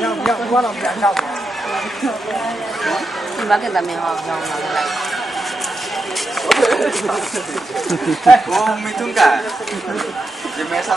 မြောက်မြောက်သွားတော့ပြန်တော့ဒီမှာကတည်းကမင်းဟောကြောင်းလာလိုက် Oh, may tungka. Di mesa.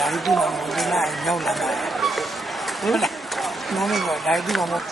ဒါဒီမှာမင်းလာမြောက်လာတယ်ဟုတ်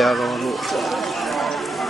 လားမောင်မကဒါဒီမှာမဆရာတော်တို့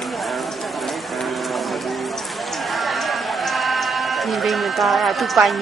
ဒီဘိန်းကအဲ့သူပိုင်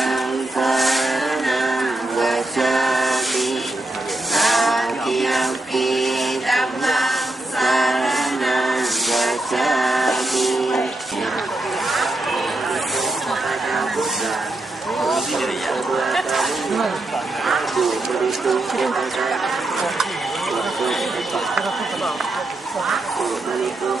ကြီးကို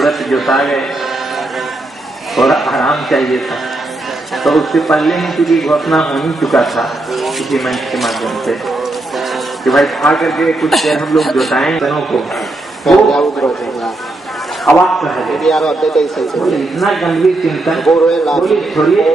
व्रत जोता गए थोड़ा आराम चाहिए था तो उससे पहले ही क्योंकि घोषणा हो ही चुका था किसी मंच के माध्यम से। कि भाई खा करके कुछ देर हम लोग जोताएँ जनों को। तो अवाक इतना गंभीर चिंतन, बोले, छोड़िए,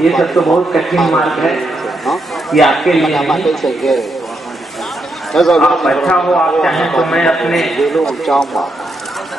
ये सब तो बहुत कठिन मार्ग है। हाँ? ये आपके लिए आप अच्छा हो आप चाहें तो मैं अपने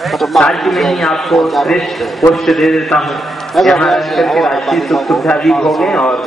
राज्य तो में ही आपको श्रेष्ठ पोस्ट दे देता हूँ। यहाँ राष्ट्रीय सुख सुविधा भी भोगे और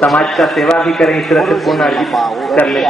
समाज का सेवा भी करें इस तरह से पूर्ण अर्जित कर ले।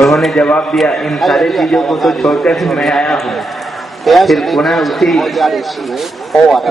उन्होंने जवाब दिया इन सारी चीज़ों को तो छोड़कर मैं आया हूँ। फिर पुनः उसी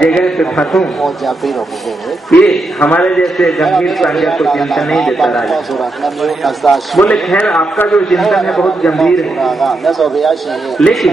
जगह पे फंसू। ये हमारे जैसे गंभीर प्राणियों को चिंता नहीं देता राजा। बोले, खैर, आपका जो चिंतन है बहुत गंभीर है। लेकिन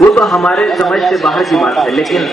वो तो हमारे समझ से बाहर की बात है, लेकिन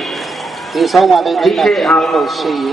ठीक है, आप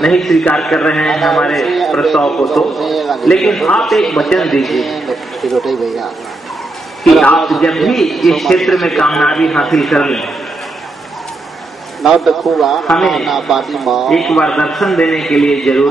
नहीं स्वीकार कर रहे हैं हमारे प्रस्ताव को तो लेकिन आप एक वचन दीजिए। कि आप जब भी इस क्षेत्र में कामयाबी हासिल कर लें हमें एक बार दर्शन देने के लिए ज़रूर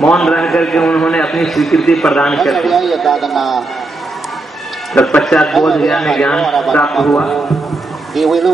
मौन रह करके उन्होंने अपनी स्वीकृति प्रदान कर तब पश्चात बोध ज्ञान ज्ञान प्राप्त हुआ।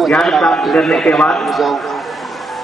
ज्ञान प्राप्त करने के बाद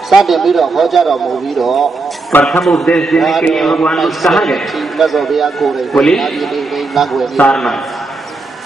စတင်ပြီးတော့ဟောကြားတော်မူပြီးတော့ प्रथम उपदेश देने के लिए भगवान उस कहा गए မြတ်စွာဘုရားကိုယ်တိုင် बोली ဒီနေ့နေ့နောက်ွယ်ပြီး सारनाथ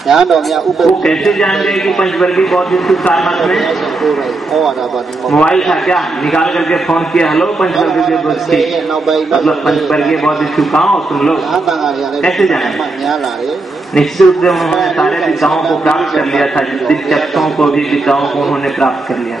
ညာတော်များဥပ္ပ वो कैसे जानेंगे कि पंचवर्गीय बौद्ध भिक्षु सारनाथ में ကိုယ်တိုင်ဟောတာပါဒီမော मोबाइल था क्या निकाल करके फोन किया हेलो पंचवर्गीय बौद्ध भिक्षु နောက်ပိုင်း मतलब पंचवर्गीय बौद्ध भिक्षु कहाँ हो तुम लोग အာတန်ဃာရလည်း कैसे जाने မှများလာတယ် निश्चित रूप से उन्होंने सारे विद्याओं को प्राप्त कर लिया था जिस चक्षुओं को भी विद्याओं को उन्होंने प्राप्त कर लिया।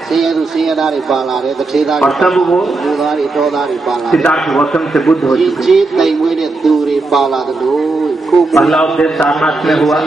और तब वो सिद्धार्थ गौतम से बुद्ध हो चुके। पहला उपदेश सारनाथ में हुआ।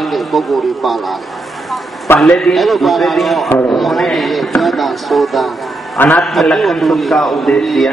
पहले दिन दूसरे दिन उन्होंने अनाथ लक्षण का उपदेश दिया।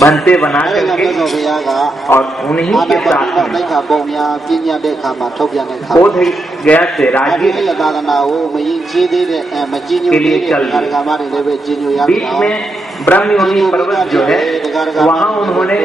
बनते बना करके और उन्हीं के साथ में बोध गया से राज्य के लिए चल बीच में ब्रह्म योनि पर्वत जो है वहाँ उन्होंने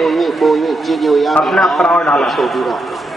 अपना प्राण डाला।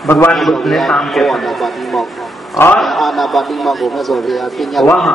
भगवान बुद्ध ने शाम के। और वहाँ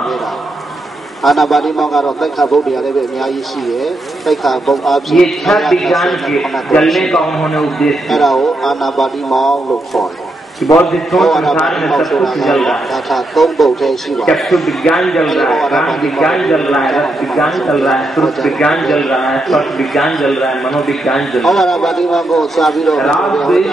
အာနာပါတိမောင်ကတော့တိုက်ခဗုဒ္ဓရာလည်းပဲအများကြီးရှိတယ်တိုက်ခဗုဒ္ဓအဖြစ်ယေသဗိကံဂျလနေကောင်ဟောနုဒေသအဲ့ဒါကိုအာနာပါတိမောင်လို့ခေါ်တယ် बौद्ध विद्वानों संसार में सब कुछ जल रहा है चक्षु विज्ञान जल रहा है प्राण विज्ञान जल रहा है रस विज्ञान चल रहा है श्रुत विज्ञान जल रहा है स्पर्श विज्ञान जल रहा है मनोविज्ञान जल रहा है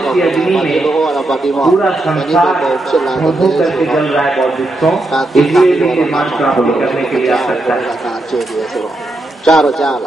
की अग्नि में पूरा संसार मुझू करके जल रहा है बौद्ध विद्वानों इसलिए भी निर्माण प्राप्त करने के लिए आवश्यकता है चारों चार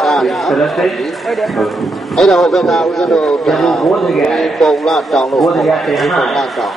चार तरह से အဲ့တော့ဘက်ကဦးဇင်းတို့ပုံလာတောင်းလို့ပုံလာတောင်း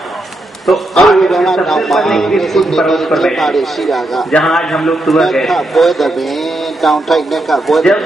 तो အဲ့ आगे ဒီပုံလာ सबसे တောင်းပါ पहले ဒီ किस စိ कुछ တ် पर्वत पर တွေ बैठे ရှိတာက जहाँ आज हम लोग सुबह လက် गए ခပွဲတဲ့ပင်တောင်ထိုက်လက်ကပွဲတဲ့ जब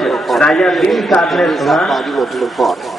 राजा बिन साध ने सुना ပါဠိလိုဒီလိုခေါ်တယ်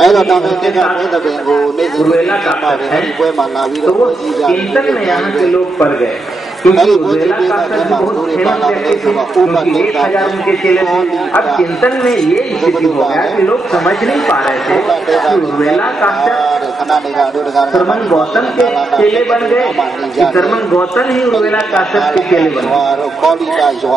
အဲ့တော့တောင်ထိုက်လက်ကပွဲတဲ့ပင်ကိုနေ့စဉ်ပါတယ်အဲ့ဒီပွဲမှာလာပြီး तो တော့ वो ကြည့်ကြ चिंतन में यहाँ के लोग पड़ गए क्योंकि उज्ज्वला काका जी बहुत फ़ेमस व्यक्ति थे उनकी एक हज़ार उनके चेले थे अब चिंतन में ये स्थिति हो गया कि लोग समझ नहीं पा रहे थे कि उज्ज्वला काश्यप सरमन गौतम के चेले बन गए सरमन गौतम ही उज्ज्वला काश्यप के चेले बन गए।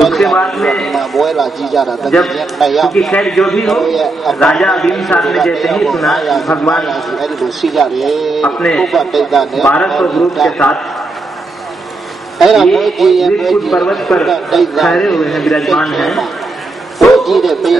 उसके बाद में जब क्योंकि खैर जो भी हो राजा भीम साहब ने जैसे ही सुना भगवान अपने बारह सौ ग्रुप के साथ कुछ पर्वत पर ठहरे हुए हैं विराजमान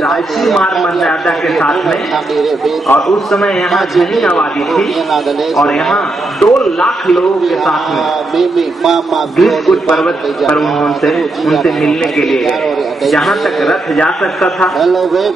राजसी मर्यादा के साथ में और उस समय यहाँ जनी आबादी थी और यहाँ दो लाख लोगों के साथ में गिरकुट पर्वत पर उनसे उनसे मिलने के लिए गए जहाँ तक रथ जा सकता था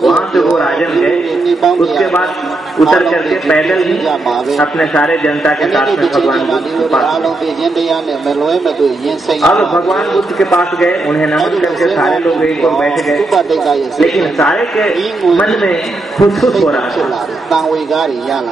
वहाँ से वो राजन गए। उसके बाद उतर करके पैदल ही अपने सारे जनता के साथ में भगवान बुद्ध के पास अब भगवान बुद्ध के पास गए, उन्हें नमन करके सारे लोग एक और बैठ गए। लेकिन सारे के मन में खुश खुश हो रहा था।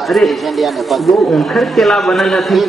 अरे वो उनखर केला बनल हथी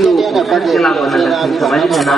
केला बनल हथी समझ में ना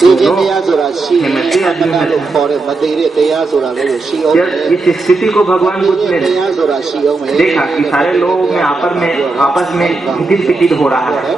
ဒီကလေးဆိုတော့ငါတို့ဒီခြင်းတရားဆိုတာရှိတယ်။လို့ခေါ်တဲ့မသေးတဲ့တရားဆိုတာလည်းရှိအောင် जब इस स्थिति को भगवान बुद्ध ने တရားဆိုတာရှိအောင်မယ်။ देखा कि सारे लोगों में आपस में आपस में गिर पिटित हो रहा है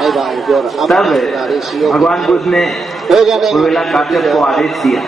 အဲ့ဒါကိုပြောတာအမှန် तब တရားတွေရှိအောင် भगवान बुद्ध ने ဘယ်ကနေ उर्वेला काश्यप को आदेश दिया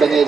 तंगे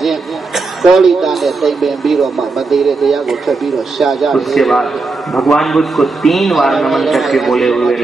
को उसके बाद भगवान बुद्ध को तीन बार नमन करके बोले हुए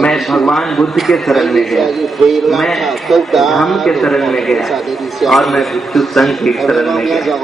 मैं भगवान बुद्ध के शरण में गया। मैं धर्म के शरण में गया और मैं बुद्ध संघ के शरण में गया।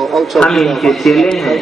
हम इनके चेले हैं।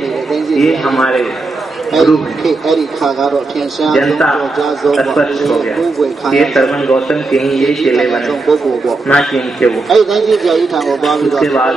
ये हमारे जनता स्पर्श हो गया। ये सरवन गौतम के ही ये चेले बने। ना कि इनके वो। उसके बाद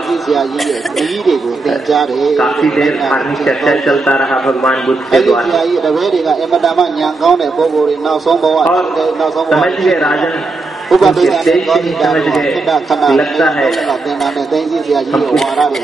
काफ़ी देर धार्मिक चर्चा चलता रहा भगवान बुद्ध के द्वारा। और समझ गए राजन उनके लगता है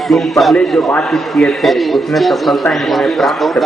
दिन पहले जो बातचीत किए थे उसमें सफलता इन्होंने प्राप्त कर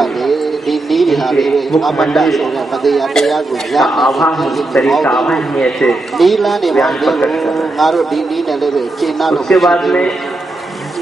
उसके बाद में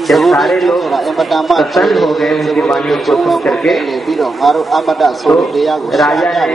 जब सारे लोग प्रसन्न हो गए उनकी वाणियों को सुन करके तो राजा ने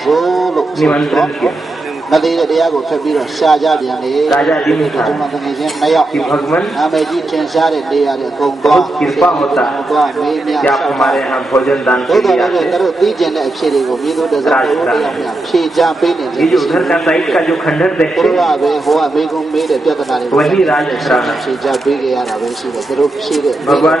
निमंत्रण किया မသေးတဲ့တရားကိုဖက်ပြီးတော့ရှာကြပြန်လေ राजा दिन ဒီ था မှာတကယ်ချင်းနှစ်ယောက် कि भगवान နာမည်ကြီးထင်ရှားတဲ့နေရာတွေအကုန်သွား बहुत कृपा होता है သွားမေးမြန်း कि आप हमारे यहाँ भोजन दान ဒု के က္ခ लिए လည်း आते သူတို့သိကျင်တဲ့အဖြစ်တွေကိုမြေတို့တစားတို့တရားများဖြေချပေးနေတယ် ये जो उधर का साइड का जो खंडर ဘု देखते ရားပဲဟိုကမေကုံမေးတဲ့ပြဿနာတွေ वही राजश्राम है ဖြေချပေးကြရတာပဲရှိတယ်သူတို့ဖြေတဲ့ भगवान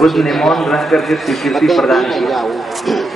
बुद्ध ने मौन रह करके မ स्वीकृति သိ प्रदान နိုင် किया ကြဘူး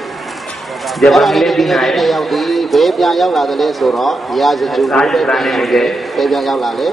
जब अगले दिन आए ရောက်ဒီဘဲ ပြန်ရောက်လာတယ်လဲဆိုတော့ရာဇဂျူ राज घराने में गए ဘယ်ပြန်ရောက်လာလဲ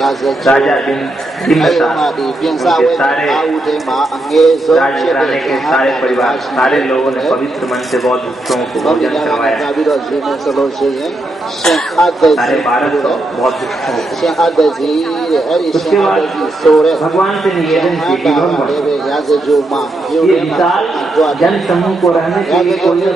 ရာဇဂျူ राजा दिन အဲ့ दिन တော့ဒီပြင်စာဝဲ सारे အာဟုတေမှာအငယ်ဆုံး राज घराने के सारे परिवार सारे लोगों ने पवित्र मन से बहुत भक्तों को ဘောဓိ भोजन ကမှာ करवाया ပြီးတော့ရှင်နေဆိုလို့ရှိရင်ရှင်အပ်တဲ့ साढ़े बारह सौ बहुत भक्तों को ရှင်အပ်တဲ့စီတဲ့အဲ့ဒီရှင်အပ်တဲ့စီဆိုတဲ့ भगवान से निवेदन की कि भगवान လည်းပဲရာဇဂျူမှာမြို့ ये ထဲမှာ विशाल जन समूह को रहने के ရာဇ लिए ဂျူ कोई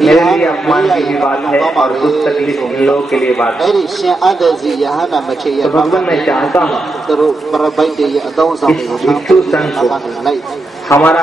मेरे लिए अपमान की भी बात है और उस तकलीफ उन लोगों के लिए बात है तो भगवान मैं चाहता हूँ यीशु संघ को हमारा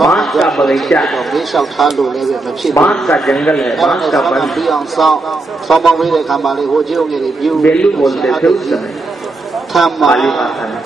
बांस का बगीचा बांस का जंगल है बांस का वन बेलू बोलते थे उस समय पाली भाषा में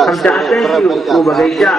हम चाहते हैं कि वो बगीचा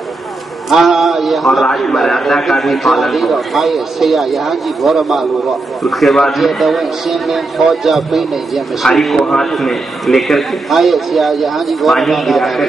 အာယ और राज मर्यादा का भी पालन ပြီး होगा တော့အားရဲ့ဆေးရယဟန်ကြီးဘောရမလို့တော့ उसके बाद ဒီတော့ရှင်းလင်းဟောကြားပေးနိုင်ခြင်းမရှိ थाली को हाथ में लेकर के အားရဲ့ဆရာယဟန်ကြီးဘောရမလို့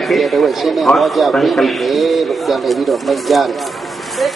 ဒီတော့ရှင်းလင်းဟောကြားပေးနိုင်တယ်လို့ပြန်နေပြီးတော့မိန့်ကြားတယ်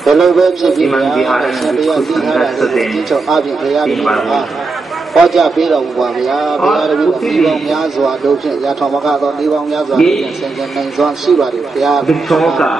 ဘယ်လိုပဲဖြစ်ဖြစ်ပါရှင်တရားဒီဟာတဲ့ဒီချောအပြင်ခရရပါဟောကြားပေးတော်မူပါဗျာဘုရားတပည့်တော်ဒီပေါင်းများစွာတို့ဖြင့်ရာထောင်မကသောဒီပေါင်းများစွာဖြင့်ဆင်ခြင်နိုင်စွာရှိပါတယ်ဘုရား भिक्षुओं का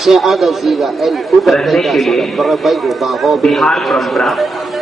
ရှင်အာဒစီကအဲ့ဒီဥပဒေဆိုတဲ့ပြပိုက်ကိုပါဟောပြီး Bihar from Brahma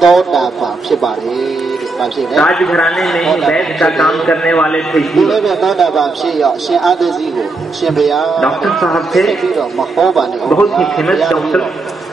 ဟောကြားတဲ့သစ္စာ၄ပါးဆိုတဲ့သစ္စာဝါဒကိုအားလည်းပဲလက်ခံလို့အဲ့ဒီဂါထာလေးတစ်ပုဒ်ဟောပြလိုက်တဲ့အခါမှာဥပတိတ်ကသည်ဖြစ်တယ်ဆိုတော့သောတာပန်ဖြစ်ပါတယ်တဲ့။ဘာဖြစ်လဲ राज घराने में ही वैद्य का काम करने वाले थे ဒီ जी လိုပဲသောတာပန်ဖြစ်ရောက်ရှင်အာသစီကိုရှင်ဘုရား डॉक्टर साहब थे ပြီးတော့မဟောပါနဲ့ बहुत ही फेमस डॉक्टर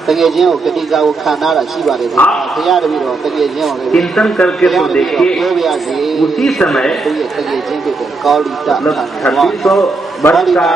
တကယ်ချင်းကိုကတိကာကိုခံနာတာရှိပါတယ်ဗျာဘုရားတပည့်တော်တကယ်ချင်းကိုလည်း चिंतन करके तो ပြော देखिए ပြရစီ उसी समय သူရဲ့တကယ်ချင်းကိုကောလိတ मतलब छब्बीस सौ वर्ष का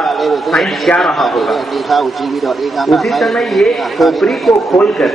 साइंस क्या रहा होगा ဒီထားကိုကြည့်ပြီးတော့ဧကမ उसी समय ये खोपड़ी को खोलकर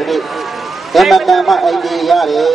အမတန်မှအိုင်ဒီရတယ်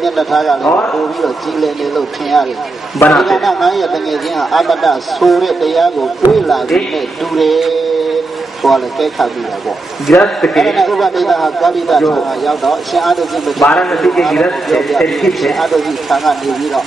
မျက်နှာထားကလည်းပို့ပြီးတော့ကြီးလည်နေလို့ထင်ရတယ် ဘနာ ဒီကနေ့ငါရဲ့တကယ်ချင်းဟာအမတဆိုတဲ့တရားကိုတွေးလာပြီးနဲ့တူတယ်ဆိုလည်းကဲခါပြီးတာပေါ့ गृहस्थ အဲ့ के ဒါဥပဒေတာဟာကောလိတထာရောက်တော့ရှင်အာတုကြီးမ वाराणसी के गृहस्थ थे सेल्फी थे အာတုကြီးထာကနေပြီးတော့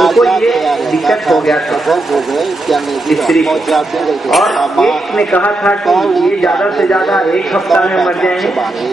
उनको ये दिक्कत हो गया था ဘုံကိုပဲပြန်နေပြီးတော့ပေါ်ကြပြလိုက်တဲ့ और एक ने कहा था कि ये ज्यादा से ज्यादा एक हफ्ता में मर जाएंगे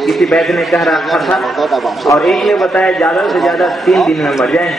किसी वैद्य ने कह रहा था था और एक ने बताया, ज़्यादा से ज़्यादा तीन दिन में मर जाए।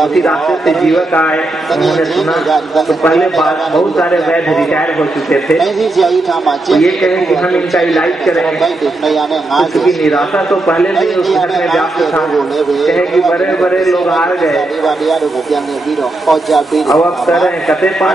उसी रास्ते से जीवक आए। उन्होंने सुना तो पहले बार बहुत सारे वैद्य रिटायर हो चुके थे। तो ये कहें कि हम इनका इलाज करेंगे उसकी तो निराशा तो पहले नहीं उस घर में व्याप्त था, कहे कि बड़े बड़े लोग हार गए। अब अब कह रहे हैं, कते पास?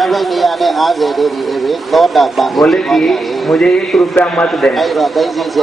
बोले की मुझे एक रुपया मत देना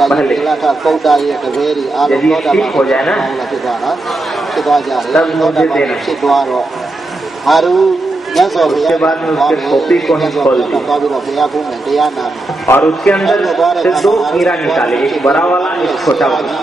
पहले यदि ठीक हो जाए ना तब मुझे देना उसके बाद में उसके कॉपी को ही खोल दिया और उसके अंदर से दो कीड़ा निकाले एक बड़ा वाला एक छोटा वाला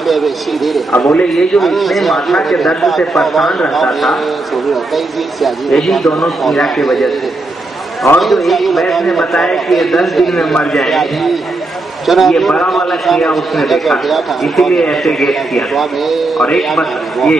अब बोले ये जो इसने माथा के दर्द से परेशान रहता था यही दोनों कीड़ा की वजह से और जो एक वैद्य ने बताया कि ये दस दिन में मर जाएंगे ये बड़ा वाला कीड़ा उसने देखा इसीलिए ऐसे गेट किया और एक बस ये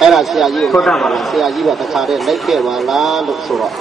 အဲ့ဒါဆရာကြီးကိုဆရာကြီးကတခါတည်းလိုက်ခဲ့ပါလားလို့ဆိုတော့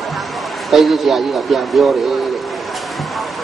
တိုင်းစီဆရာကြီးကပြန်ပြောတယ်တဲ့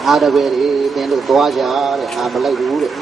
ငါတပည့်တွေသင်တို့သွားကြတဲ့ငါမလိုက်ဘူးတဲ့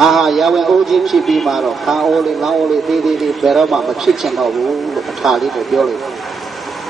အာဟာရဝင်အိုးကြီးဖြစ်ပြီးမှတော့ခံအိုးလေးလောင်းအိုးလေးသေးသေးလေးဘယ်တော့မှမဖြစ်ချင်တော့ဘူးလို့အထာလေးကိုပြောလိုက်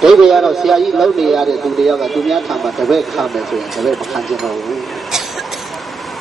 ဒိဗေကတော့ဆရာကြီးလုံနေရတဲ့သူတယောက်ကသူများထံမှာတပည့်ခံမယ်ဆိုရင်တပည့်မခံချင်တော့ဘူး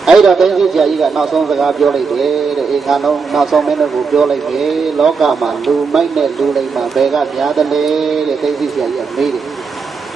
အဲ့တော့တင်းကြီးဆရာကြီးကနောက်ဆုံးစကားပြောလိုက်တယ်တဲ့အေခါလုံးနောက်ဆုံးမင်းတို့ကိုပြောလိုက်တယ်လောကမှာလူမိုက်နဲ့လူလိမ္မာဘယ်ကများတယ်လဲတဲ့တင်းကြီးဆရာကြီးကမေးတယ်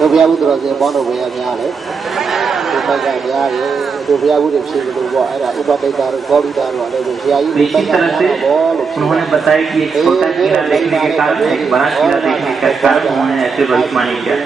တို့ဘုရားဘုရားရှင်ပေါင်းတို့ဘယ်ကများလဲဒီမိုက်ကများတယ်တို့ဘုရားဘုရားဖြစ်လို့ပေါ့အဲ့ဒါဥပဒိတာတို့ဂေါလိတာတို့လည်းဆရာကြီး इसी तरह से उन्होंने बताया कि एक छोटा किला देखने के कारण एक बड़ा किला देखने के कारण उन्होंने ऐसे भविष्यवाणी किया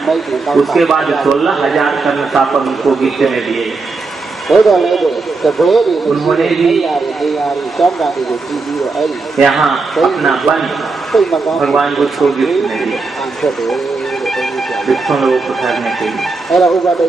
उसके बाद सोलह हजार कर्ण सापर उनको गिरते में दिए ဘုရားလည်းတပည့်တွေနေရာတွေနေရာတွေစောင့်တာတွေကိုကြည့်ပြီးတော့အဲ့ဒီ यहाँ अपना बन စိတ်မကောင်း भगवान को छोड़ गिफ्ट में दिया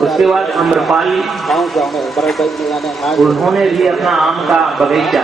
उसके बाद अम्रपाल उन्होंने भी अपना आम का बगीचा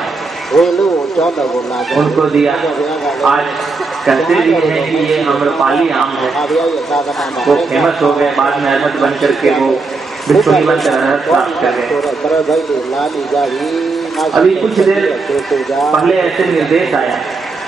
उनको दिया। आज कहते भी है कि ये अम्रपाली आम है। वो फ़ेमस हो गए बाद में अहमद बन करके वो अभी कुछ देर पहले ऐसे निर्देश आया।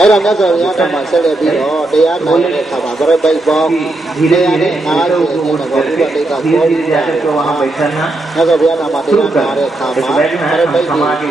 အဲ့ဒါမြတ်စွာဘုရားကမှဆက်လက်ပြီးတော့တရားနာတဲ့အခါမှာဗရပိတ်ပေါင်းဒီနေရာနဲ့အားလုံးကိုတော့ဘုရားတိတ်ကပေါ်ပြီးတော့ဟာပိသနာမြတ်စွာဘုရားနာမှာတရားနာတဲ့အခါမှာဗရပိတ်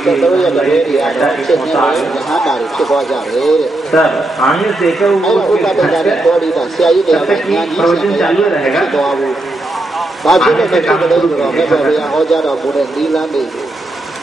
ကိုသောရတဲ့ရေရာတော့ဖြစ်နေတာဟာတာတွေဖြစ်ပေါ်ကြတယ်တဲ့ဆက်အာယုစေကုဥပ္ပတ္တရာပေါ်ပြီးတော့ဆရာကြီးတွေကပညာကြီးတွေတော့ဘူးဘာဖြစ်လို့ဖြစ်တယ်လဲဆိုတော့မြတ်စွာဘုရားဟောကြားတော်မူတဲ့သီလနဲ့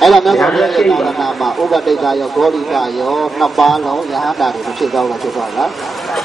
အဲ့ဒါမြတ်စွာဘုရားရဲ့သာသနာမှာဥပဒိတာရောဂေါလိတာရောနှစ်ပါးလုံးယဟန္တာတွေဖြစ်သွားတာဖြစ်သွားလား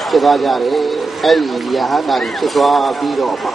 ဖြစ်သွားကြတယ်အဲ့ဒီယဟန္တာတွေဖြစ်သွားပြီးတော့မှ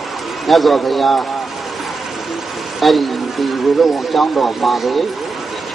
မြတ်စွာဘုရားအဲ့ဒီဒီဝေလုံးကျောင်းတော်မှာပဲ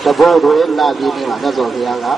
တဘောတွေလာပြီးနေမှာမြတ်စွာဘုရားကဩ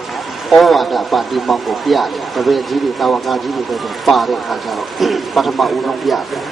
ဝါဒပါတိမောက်ကိုပြတယ်တပည့်ကြီးတွေတာဝကကြီးတွေပဲပါတဲ့အခါကျတော့ပထမဦးဆုံးပြတယ်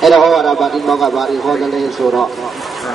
အဲ့တော့ဩဝါဒပါတိမောက်ကဘာတွေဟောတယ်လဲဆိုတော့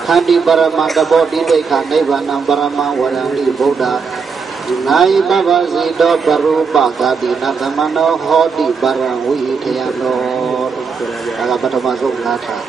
ခန္တီပရမတဘောတိဒိဋ္ဌာနိဗ္ဗာန်ပရမဝရံတိဗုဒ္ဓနိုင်ပပစီတောပရုပကတိနသမနောဟောတိပရံဝိထယနောဒါကပထမဆုံးနားထား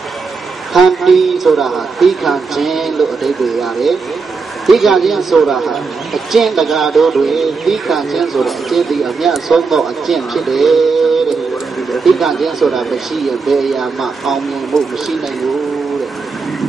ခန္တီဆိုတာဟာသီခံခြင်းလို့အဓိပ္ပာယ်ရတယ်သီခံခြင်းဆိုတာဟာအကျင့်တကာတို့တွင်သီခံခြင်းဆိုတဲ့အကျင့်ဒီအမြတ်ဆုံးသောအကျင့်ဖြစ်တယ် တိတ်ကခြင်းဆိုတာမရှိရင်ဘယ်အရာမှအောင်မြင်ဖို့မရှိနိုင်ဘူးတဲ့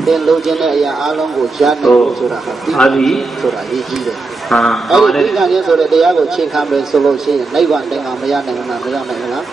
သင်လိုချင်တဲ့အရာအလုံးကိုရနိုင်ဖို့ဆိုတာဟာတိတ်ဆိုတာအရေးကြီးတယ်ဟာအဲ့ဒီတိတ်ကခြင်းဆိုတဲ့တရားကိုချိန်ခံမယ်ဆိုလို့ရှိရင်နိဗ္ဗာန်တိုင်မှာမရနိုင်ဘူးလားမရနိုင်ဘူးလား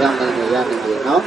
ရနိုင်တယ်ရနိုင်တယ်နော်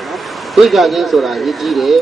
တိတ်ကခြင်းဆိုတာအရေးကြီးတယ်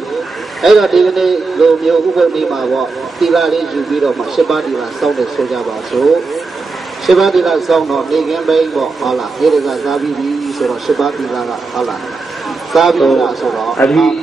အဲ့တော့ဒီကနေ့လိုမျိုးဥပုပ်နေမှာပေါ့တိလာလေးယူပြီးတော့မှ၈ပါးတိလာစောင့်နေဆိုကြပါစို့ ရှစ်ပါးသီလစောင့်တော့နေကင်းပိန်ပေါ့ဟုတ်လားဒီကစားပြီးပြီဆိုတော့ရှစ်ပါးသီလကဟုတ်လားစားပြီးလားဆိုတော့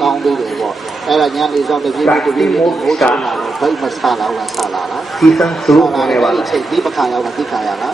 ကောင်းသေးတယ်ပေါ့အဲ့ဒါညာနေဆောင်တစ်ပြေးတစ်ပြေးဘိုးချလာတော့ဘိတ်မဆာလာဘူးလားဆာလာလား सीजन शुरू होने वाला ချိန်ဒီမခံရဘူးဒီခံရလား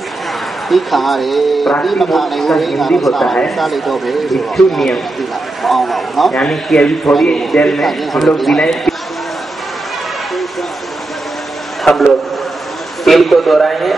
ဒီခံရတယ်ဒီမခံနိုင်ဘူးဒီခံစားလိုက်တော့ပဲဒီလားအောင်ပါဘူးနော် यानी कि अभी थोड़ी देर में हम लोग विनय हम लोग तिल को दोहराएंगे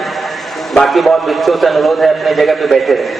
बाकी बहुत बच्चों से अनुरोध है अपने जगह पे बैठे रहे।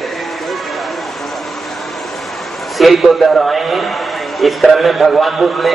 सील को दोहराएँगे। इस क्रम में भगवान बुद्ध ने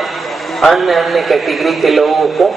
अन्य अन्य कैटेगरी के लोगों को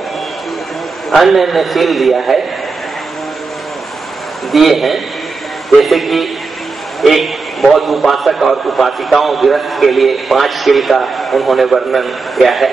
अन्य अन्य सील दिया है, दिए हैं। जैसे कि एक बहुत उपासक और उपासिकाओं गृहस्थ के लिए पाँच सील का उन्होंने वर्णन किया है।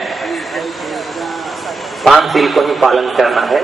पाँच सील को ही पालन करना है।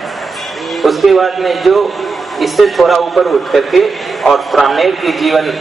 उसके बाद में जो इससे थोड़ा ऊपर उठ करके और प्राणेर के जीवन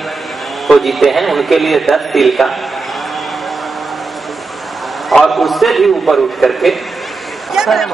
को जीते हैं, उनके लिए दस तिल का। और उससे भी ऊपर उठ करके। ဆက်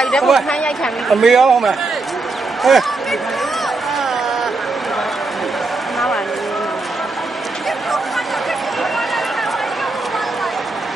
ပြီးစေပြပြီတဲ့ပုံခန်းရိုက်ခံပြီးအမေရောဟုတ်မယ်ဟဲ့နားပါနေ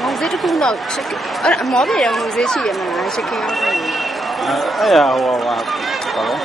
ငုံစေးတစ်ခုတော့ရှစ်အဲ့အမောပြေတယ်ငုံစေးရှိရမလားရှစ်ခင်းအောင်ဆိုရင်အဲ့ရဟိုဟာဘာလဲ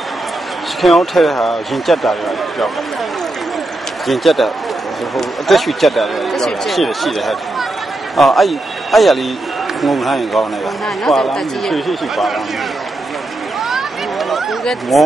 စခင်အောင်ထဲဟာရင်ကြက်တာတွေကြောက်ရင်ကြက်တာဟိုအသက်ရှူကြက်တာတွေကြောက်ရှိတယ်ရှိတယ်ဟဲ့အော်အဲ့အဲ့ရလေး ငုံထားရင်ကောင်းတယ်ပါလာရှိရှိရှိပါလာဘူးကငုံ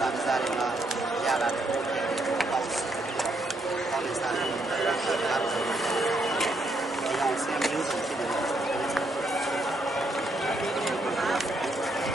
သာသစာတွေမှာရလာတယ်ပေါ့။ကောင်းတဲ့စာတွေဒါတော့ဒီအောင်ဆင်မျိုးစုံဖြစ်နေတယ်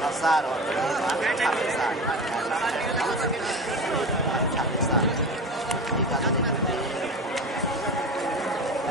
။အစားတော့ဒီမှာထပ်စားတယ်။ထပ်စားဒီကနေ့ဒီ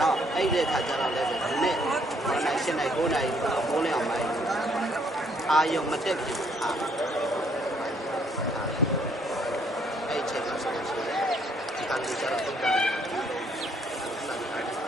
တော့အဲ့ဒီခါကျတော့လည်းဒီနေ့9နိုင်10နိုင်9နိုင်မိုးလင်းအောင်မိုင်းအာယုံမတက်ဘူး အာအဲ့ချိန်မှာဆိုလို့ရှိရင်ဒီကံကြီးကျတော့တုတ်တာ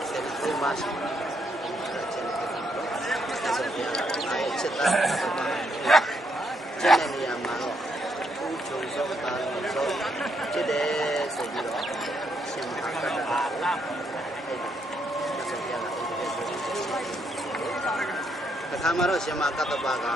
ဆယ်ကိုမရှိအဲ့ချိန်မှာဆိုတော့အဲ့ချက်တာကျန်တဲ့နေရာမှာတော့ဦးချုံစောတာစောဖြစ်တယ်ဆိုပြီးတော့ရှင်မဟာကတ္တပါအဲ့ဒါဆိုရတာတခါမှတော့ရှင်မဟာကတ္တပါက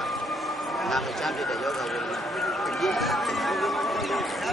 နာမချမ်းဖြစ်တဲ့ယောဂဝိညာဉ်ပြည့်အဲ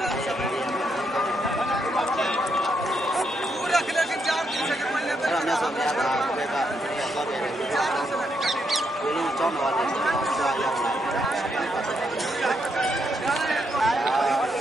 ့တော့မြတ်စွာဘုရားကဘယ်ကဘယ်သွားတယ်လဲဝိလုံးကျောင်းတော်ကနေသွားရောက်လာ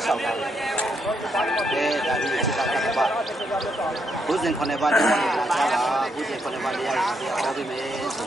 ဆောက်တာဘယ်ဒါပြီးစိတ္တကတ္တပါဘုဇင်ခုနှစ်ပါးတရားကိုလာချတာဘုဇင်ခုနှစ်ပါးတရားကိုဟောပြီးမယ်ဆို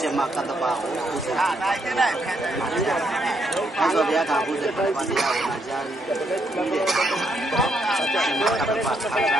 ရှင်မကတ္တပါကိုဘုဇင်ခုနှစ်ပါးတရားမြတ်စွာဘုရားကဘုဇင်ခုနှစ်ပါးတရားကိုလာချပြီးတဲ့ရှင်မကတ္တပါခါချတယ်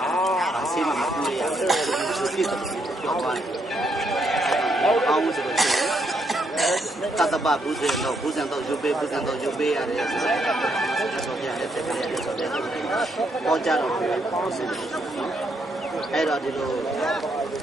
အာဆေးမမတူရဘူးသူပြည့်တယ်ပြောသွားတယ်အောင်းဆိုလို့ရှိရင်တတပဘူးစင်တော့ဘူးစင်တော့ယူပေးဘူးစင်တော့ယူပေးရတယ်ဆိုတော့ဆိုပြရတယ်တဲ့တယ်ဆိုတော့ပေါ်ကြတော့ဘူးစင် အဲ့တော့ဒီလို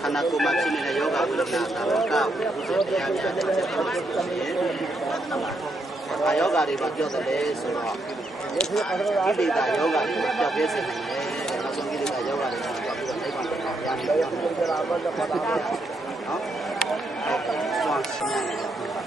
ခန္ဓာကိုယ်မှာဖြစ်နေတဲ့ယောဂဝိညာဉ်သာကဘူးစင်တရားများတဲ့ချက်တွေဆိုရင်အာယောဂတွေပါပြောတယ်လေဆိုတော့ဣတိတာယောဂတွေပြောက်ပြစေနိုင်တယ်နောက်ဆုံးဣတိတာယောဂတွေပြောပြီးတော့နိဗ္ဗာန်ကိုရမယ်ပြောမယ်နော်အဲ့ဒါသွားရှင်းရတယ်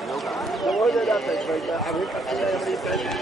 ယောဂဘောရရတဲ့ပြိတ္တာအဘိပတိပိပိပိ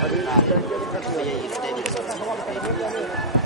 အရိနာပြေရည်တဲ့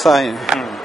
Messiah. Mm.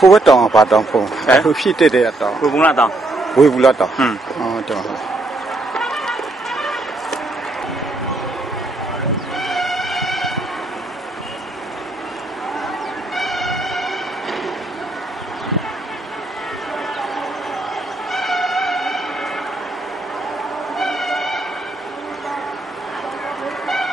Who were talking about Dong Pong? Who she did it at all? Who were not done? We were not done. Hmm. Oh, don't.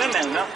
rất nặng lắm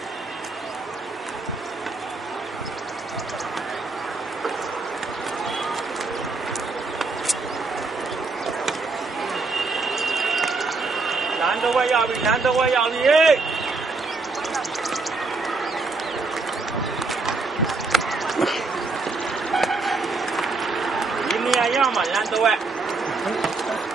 难得我要你，难得我要你。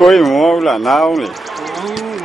કોઈ મોવલા ના આવલી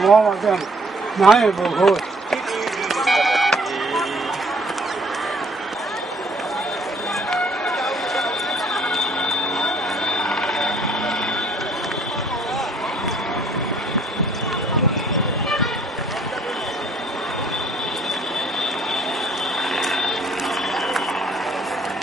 મોવા કેમ မှလမ်းတစ်ဝက်ကိုယ်မောဘူးလားနားအောင်လေမောပါကနားရဖို့ဟို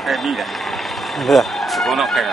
အဲ့ဒီလေဟဲ့ဘုံတော့ခဲ့ရ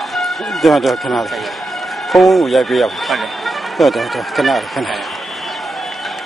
ဒီ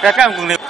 မှာတော့ခဏ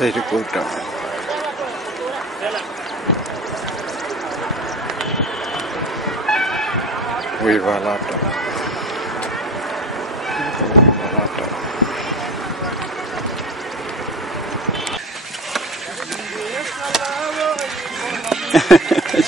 လေးဖုန်းကို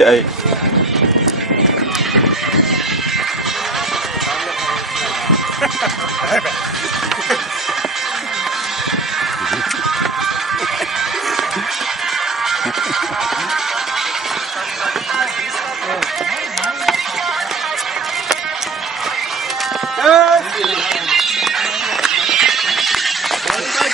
ရို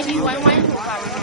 တန်တိုင်ကြီးဝိုင်းဝိုင်းဟိုပါမယ်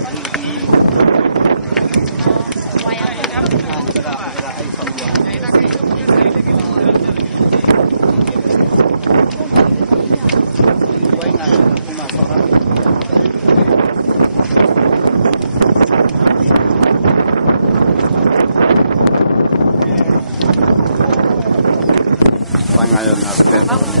ပိုင်း ငါရနာတဲ့တော်နေ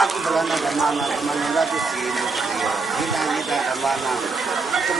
အခုကလည်းဓမ္မနာဓမ္မနာတစ္စီလို့ဒီတန်ဒီတဓမ္မနာ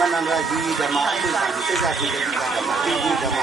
ဓမ္မနာကြီးဓမ္မအစ္စာစိတ်စာစိတ်တိကဓမ္မတိတိဓမ္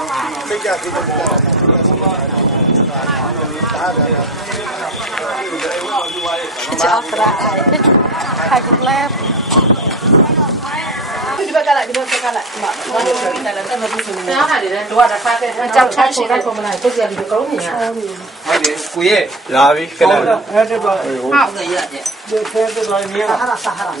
မဒီတန်ဒီတဓမ္မနာဘုရားတော်ကိုပြောနေတာဒါသာသာပါစေသတ္တရောခန္ဓာရောဘုရားသာသာပါတိကိုဘုရားရောဟာဘုရားဉာဏ်နဲ့သာသာတတိကိုအောက်ကတိကနာမရောဆရာနဲ့သာသာတတိစိတ်ကြစိတ်တိကသာသာကြောက်ရအဲ့ခိုင်လဲဒီဘက်ကလာဒီဘက်ကလာဒီမှာဘာလို့လဲလဲတက်မပြီးဆိုနေတယ်။တော့တစ်ခါတည်းကြောက်ချရှိလိုက်ပုံမလားကျုပ်စီကဒီကောင်းနေရဟုတ်တယ်ကိုရဲ့လာပြီခဏအဲ့ဒီပါ။ဟုတ်တယ်ရတဲ့ဒီဖဲတော့နေရ။ဟာလာဆာဟာလာ။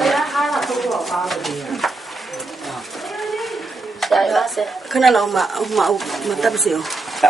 အဲ့ဟာလာဆိုတော့ပါလို့ဒီခဏလောက်မှဥမမတက်ပါစေဦး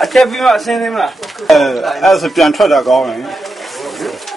အတက်ပြီးမှအစင်းသိမလားအဲအဲ့ဆိုပြန်ထွက်တာကောင်းတယ်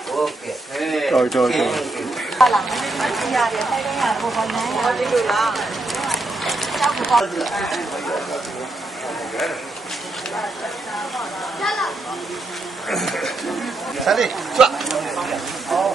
ဟုတ်ကဲ့တော်တော်တော်ဆလေးကြွဒါကဟာဝိပါရအောင်ပါဠိတော်ပါရှိပါလား ကျွန်တော်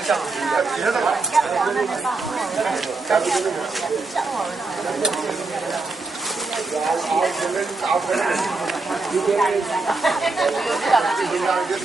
ဒီနေရာကသတ္တ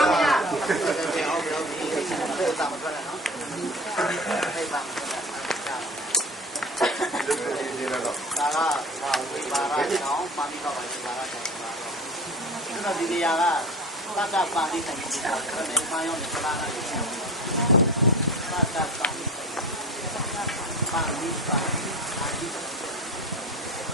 ပါ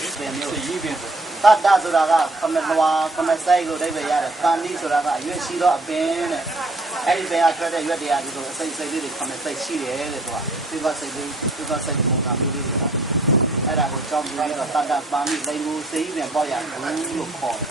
ဠိတိုင်နေ တာဒါပေမဲ့မာယောနဲ့ပလာနာကိုသတ္တပါဠိပါဠိပါအာဒီသတ္တမာလောကဘာသာတက်ရေးပြန်တတ္တဆိုတာကခမနွားခမဆိုင်လို့အိဗယ်ရတယ်။ပန္တိဆိုတာကအရွက်ရှိတော့အပင်တဲ့။အဲ့ဒီပင်ကထွက်တဲ့ရွက်တရားဒီလိုအစိတ်စိတ်လေးတွေခမဆိုင်ရှိတယ်တဲ့သူက။ဒီကစိတ်လေးဒီကစိတ်ပုံစံမျိုးလေးတွေပေါ့။အဲ့ဒါကိုကြောင်းပြီးတော့တတ္တပန္တိလိန်ကိုစိတ်ပြန်ပေါ့ရဘူးလို့ခေါ်တယ်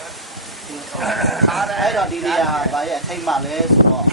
။အဲ့တော့ဒီနေရာဘာရဲ့အထိတ်မှလဲဆိုတော့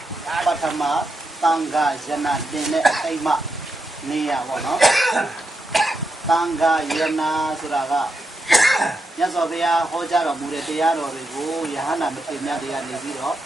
ပထမတန်ခါယနာတင်တဲ့အထိတ်မှနေရာပေါ့နော်။တန်ခါယနာဆိုတာက မြတ်စွာဘုရားဟောကြားတော်မူတဲ့တရားတော်တွေကိုယဟန္တာမထေရမြတ်တွေကနေပြီးတော့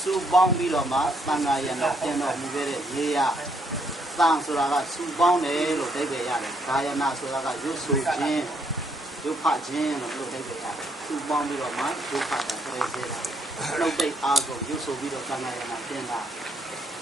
စုပေါင်းပြီးတော့မှသံဃာယနာတင်တော်မူခဲ့တဲ့ရေရသံဆိုတာကစုပေါင်းတယ်လို့အဓိပ္ပာယ်ရတယ်။ဂာယနာဆိုတာကရွတ်ဆိုခြင်းရွတ်ဖခြင်းလို့အဓိပ္ပာယ်ရတယ်။စုပေါင်းပြီးတော့မှရွတ်ဖတာပြည့်စေတာ။နှုတ်တိတ်အားကုန်ရွတ်ဆိုပြီးတော့သံဃာယနာတင်တာ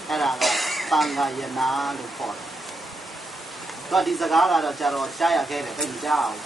အဲ့ဒါကသံဃာယနာလို့ခေါ်တယ်။တော့ဒီစကားကတော့ကြာတော့ကြားရခဲ့တယ်သိမကြားအောင်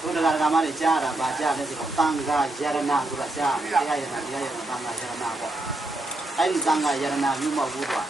ဘုရားကမတွေကြားတာဗာကြားလဲဆိုတော့တန်ခါယရဏဆိုတာကြားတယ်တရားယရဏတရားယရဏတန်ခါယရဏပေါ့အဲ့ဒီတန်ခါယရဏမျိုးမဟုတ်ဘူးကွာ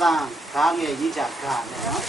တန်ခါငယ်ရေးချခါနဲ့နော်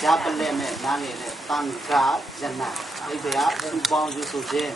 ရှားပလက်နဲ့နားငယ်နဲ့တန်ခါယရဏအိဗေယသူပေါင်းယူဆိုခြင်း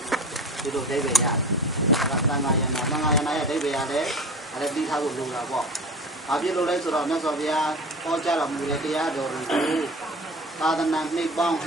ဒီလိုဒိဗေယဒါကတန်ခါယရဏတန်ခါယရဏရဲ့ဒိဗေယလည်းအဲ့ဒါပြီးထားဖို့လိုတာပေါ့ ဘာဖြစ်လို့လဲဆိုတော့မြတ်စွာဘုရားဟောကြားတော်မူတဲ့တရားတော်တွေကိုသာသနာနှစ်ပေါင်း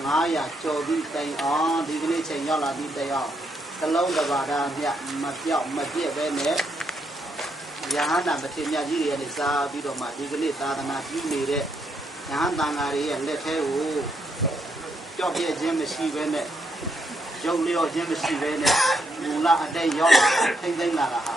2500ကျော်ပြီးတိုင်အောင်ဒီကနေ့ချိန်ရောက်လာပြီးတိုင်အောင်ကလုံးတစ်ပါးသားမြတ်မပြောက်မပြည့်ပဲနဲ့ယဟန္တာမထေရမြတ်ကြီးတွေကနေစားပြီးတော့မှဒီကနေ့သာသနာပြုနေတဲ့ယဟန်တန်ဃာတွေရဲ့လက်ထဲကိုကြောက်ပြည့်ခြင်းမရှိပဲနဲ့ရုပ်လျော့ခြင်းမရှိပဲနဲ့မူလအတိတ်ရောက်လာထိမ့်သိမ့်လာတာဟာ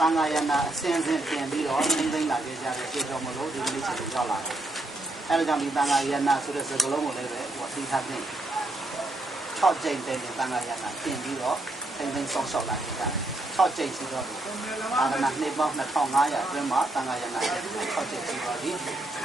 တန်ဃာယနာအစဉ်စဉ်တင်ပြီးတော့ထိမ့်သိမ့်လာကြတဲ့ကျေတော်မလို့ဒီကနေ့ချိန်ရောက်လာတယ်အဲ့ဒါကြောင့်ဒီတန်ခါယနာဆိုတဲ့စကားလုံးကိုလည်းပဲဟိုသိထားတဲ့6ကြိမ်တည်းနဲ့တန်ခါယနာပြင်ပြီးတော့ထိမ့်သိမ်းဆောက်ရှောက်လာကြတယ်6ကြိမ်ရှိတော့အာရဏနှစ်ပေါင်း2500အတွင်းမှာတန်ခါယနာပြင်6ကြိမ်ရှိတော့ဒီ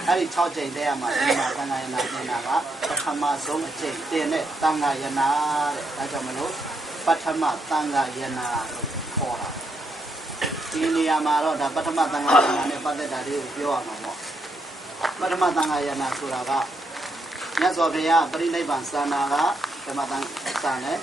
အဲ့ဒီ6ကြိမ်တည်းမှာဒီမှာတန်ခါယနာပြင်တာကပထမဆုံးအကြိမ်တင်တဲ့တန်ခါယနာတဲ့ဒါကြောင့်မလို့ပထမတန်ခါယနာလို့ခေါ်တာ ဒီနေရာမှာတော့ဒါပထမတန်ခါယနာနဲ့ပတ်သက်တာလေးကိုပြောရမှာပေါ့ပထမသံဃာယနာဆိုတာကမြတ်စွာဘုရားပြိဋိဘံသာနာကဓမ္မတန်သာနဲ့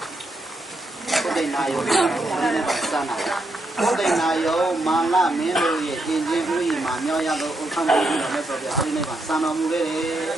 ဘုဒ္ဓနာယောပြိဋိဘံသာနာဘုဒ္ဓနာယောမာလမင်းတို့ရဲ့အင်ဂျင်ဥယျာဉ်မှာမြောရသောဥက္ကဋ္ဌကြီးတော်မြတ်စွာဘုရားပြိဋိဘံသာနာမူခဲ့တယ်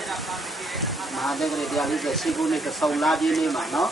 မဟာတက္ကရာ148ခုနှစ်ကဆုံလာပြည့်နေ့မှာနော်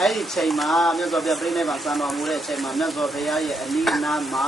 အဲ့ဒီချိန်မှာမြတ်စွာဘုရားပြိဋိဘံသာနာမူတဲ့အချိန်မှာမြတ်စွာဘုရားရဲ့အနိနာမှာ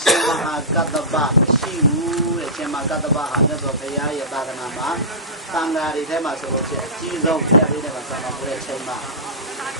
ရှင်မဟာကတ္တပရှိဘူးတဲ့ရှင်မဟာကတ္တပဟာမြတ်စွာဘုရားရဲ့သာသနာမှာသံဃာတွေထဲမှာဆိုလို့ရှိရင်အကြီးဆုံးဘုရားပြိဋိဘံသာနာမူတဲ့အချိန်မှာ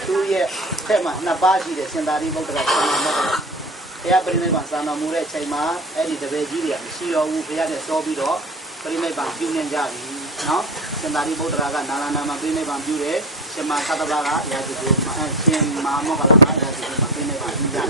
သူရဲ့ဖက်မှာနှစ်ပါးရှိတဲ့ရှင်သာရိပုတ္တရာဆန္ဒမောဘုရားပြိဋိဘံသာနာမူတဲ့အချိန်မှာအဲ့ဒီတပည့်ကြီးတွေကမရှိတော့ဘူးဘုရားနဲ့စောပြီးတော့ပြိဋိဘံပြုနေကြပြီနော်ရှင်သာရိပုတ္တရာကနာလနာမှာပြိဋိဘံပြုတယ် ရှင်မဟာကတ္တပကရာဇဂုမအရှင်မဟာမောဂလကရာဇဂုမပြိဋိဘံပြုကြတယ်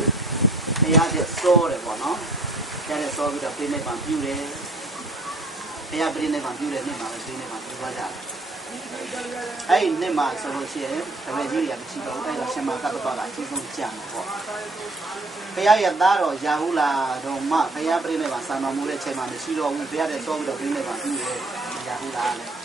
တရားတဲ့စောတယ်ပေါ့နော်တရားတဲ့စောပြီးတော့ပြိဋိဘံပြုတယ်တရားပြိဋိဘံပြုတဲ့နေ့မှာပဲပြိဋိဘံပြုသွားကြတယ်အဲ့ဒီနေ့မှာဆိုလို့ရှိရင်တပည့်ကြီးတွေကမရှိတော့ဘူးအဲ့တော့ရှင်မကတ္တပကအကြီးဆုံးကြံတယ်ပေါ့ဘုရားရဲ့သားတော်ရာဟုလာတော်မှဘုရားပြိဋိဘံဆံတော်မူတဲ့ချိန်မှာမရှိတော့ဘူးဘုရားတဲ့စောပြီးတော့ပြိဋိဘံပြုတယ်ရာဟုလာလည်း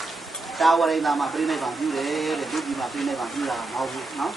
တာဝရိန္ဒာမှာပြိဋိဘံပြုတယ်တဲ့ဒုတိယမှာပြိဋိဘံပြုတာမဟုတ်ဘူးနော်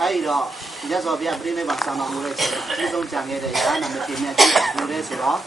အဲ့ဒီတော့မြတ်စွာဘုရားပြိဋိဘံဆံတော်မူတဲ့ချိန်မှာအကြီးဆုံးကြံခဲ့တဲ့ရဟန္တာမထေရမြတ်ကြီးကိုတဲ့ဆိုတော့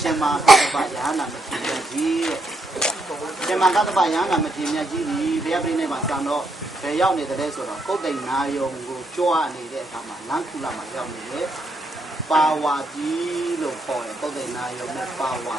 ရှင်မကတ္တပရဟန္တာမထေရမြတ်ကြီးတဲ့ရှင်မကတ္တပရဟန္တာမထေရမြတ်ကြီးဒီဘုရားပြိဋိဘံဆံတော်ဘယ်ရောက်နေတယ်ဆိုတော့ကုတ်တိန်နာယုံကိုကြွားနေတဲ့အခါမှာလမ်းခုလာမှာရောက်နေတယ်ပါဝါကြီးလို့ခေါ်တယ်ကုတ်တိန်နာယုံနဲ့ပါဝါ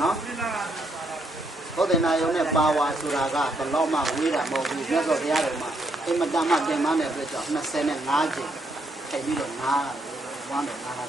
နော် ကုတ်တိန်နာယုံနဲ့ပါဝါဆိုတာကဘလောက်မှဝေးတာမဟုတ်ဘူးမြတ်စွာဘုရားတော်မှာအင်မတန်မှတင်မတဲ့အတွက်ကြောင့်25ကျင်းထိုင်ပြီးတော့နားဝမ်းတယ်နားတာ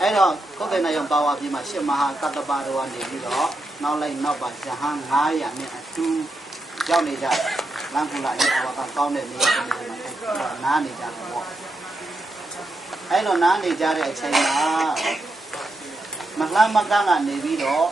အဲ့တော့ကုတ်တိန်နာယုံပါဝါပြည်မှာရှစ်မဟာကတ္တပါတော်ကနေပြီးတော့နောက်လိုက်နောက်ပါဇဟန်900နဲ့အတူရောက်နေကြလမ်းကူလာရဲ့အဝကကောင်းတဲ့နေရာတွေမှာနားနေကြတယ်ပေါ့အဲ့တော့နားနေကြတဲ့အချိန်မှာမလှမ်းမကန်းကနေပြီးတော့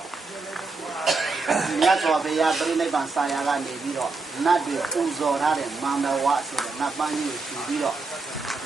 မြတ်စွာဘုရားပြိဋိဘံဆာယာကနေပြီးတော့နတ်တွေပူဇော်ထားတဲ့မန္တဝဆိုတဲ့နတ်ပန်းကြီးကိုယူပြီးတော့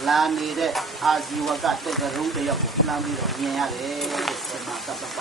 လာနေတဲ့အာဇီဝကတက်ကရုံးတယောက်ကိုလှမ်းပြီးတော့မြင်ရတယ်ဒီမှာကပ္ပပ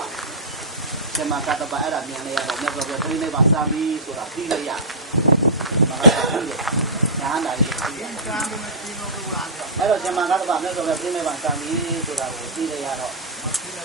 ကျမကတ္တပအဲ့ဒါမြင်လိုက်ရတော့မြတ်စွာဘုရားပြိဋိဘံဆာပြီးဆိုတာပြီးလိုက်ရမဟာပြီးတယ်ညာနာရီပြီးရအဲ့တော့ကျမကတ္တပမြတ်စွာဘုရားပြိဋိဘံဆာပြီးဆိုတာကိုပြီးလိုက်ရတော့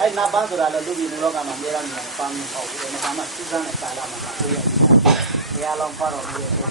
အဲ့နတ်ပန်းဆိုတာလည်းလူပြည်လူလောကမှာအများအားဖြင့်ပန်းမဟုတ်ဘူး။ဒါမှမဟုတ်စူးစမ်းတဲ့ကာလမှာကိုရည်ဘုရားလောင်းဖတ်တော်မူတဲ့ဘု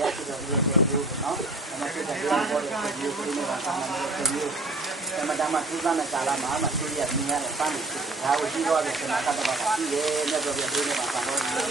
ရားရှိတော်မူတဲ့ဘုရားနော်။ဒါမှစိတ်ကလေးပေါ်တဲ့ဘုရားကိုနေတာသာနာတဲ့ဘုရား။ဒါမှဒါမှစူးစမ်းတဲ့ကာလမှာမှသိရမြင်ရတဲ့ပန်းတွေဖြစ်တယ်။ဒါကိုကြည့်တော့တဲ့ဆန္ဒကတ္တပါကကြည့်တယ်မြတ်စွာဘုရားပြိဋိဘံဆာတော်မူတဲ့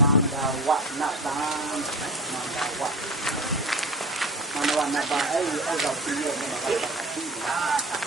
မန္တဝနတံမန္တဝမန္တဝနတံအဲ့ဒီအောက်တော့ပြည့်ရဲ့မှာကတ္တပါကြည့်တယ်။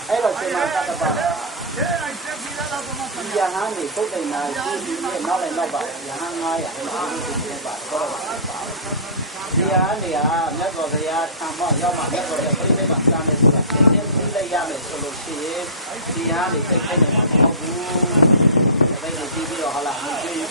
အဲ့တော့ဆန္ဒကတ္တပါဒီရဟန်းတွေပုတ်တိုင်နာရှိပြီးရဲ့နောက်လည်းနောက်ပါရဟန်း900အဲ့ဒီကိုပြပါတော့ပါဒီရဟန်းတွေကမြတ်စွာဘုရားထံမောရောက်မှမြတ်စွာဘုရားပြိဋိဘံစာမယ်ဆိုတာသင်သင်ပြီးလိုက်ရမယ်ဆိုလို့ရှိရင်ဒီရဟန်းတွေသိခိုင်းနေမှာမဟုတ်ဘူးဒါပေမဲ့ဒီပြီးတော့ဟာလာဒီကိုယ်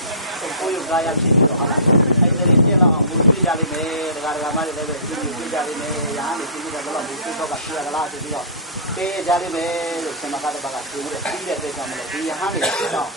ကိုယ်ရဖြစ်ပြီးတော့ဟာလာအဲ့ဒီပြည့်လောက်အောင်မူပြကြလိမ့်မယ်ဒကာဒကာမတွေလည်းပဲပြည့်ပြည့်ကြလိမ့်မယ်ရဟန်းတွေပြည့်ပြည့်တော့မူပြတော့ကပြရကလားဆိုပြီးတော့ ပေးကြလိမ့်မယ်လို့ဆမကတ္တပကပြောတယ်ပြီးတဲ့အတွက်ကြောင့်မလို့ဒီယဟန်တွေဖြစ်တော့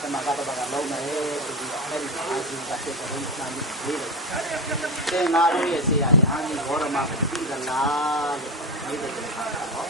ဆမကတ္တပကလုံးမယ်ဆိုပြီးတော့အဲ့ဒီအာဇီကတဲ့ဘုန်းကြီးနာမည်လေးတယ်သင်္ဃာတို့ရဲ့ဆရာယဟန်ကြီးဘောရမကိုပြီးသလားလို့မေးတယ်ခါတော့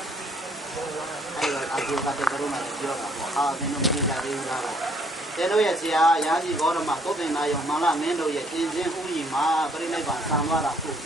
အဲ့တော့အာဇီကတဲ့ဘုန်းကြီးပြောတာပေါ့အာသင်တို့မကြည့်ကြသေးဘူးလားတဲ့တို့ရဲ့ဆရာရာကြီးဘောရမသုတ်တင်နာယုံမင်္ဂလာမင်းတို့ရဲ့အင်းချင်းဥယျာဉ်မှာပြိဋိဘံဆံသွားတာကို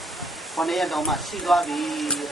ခொနည်းတော့မှရှိသွားပြီ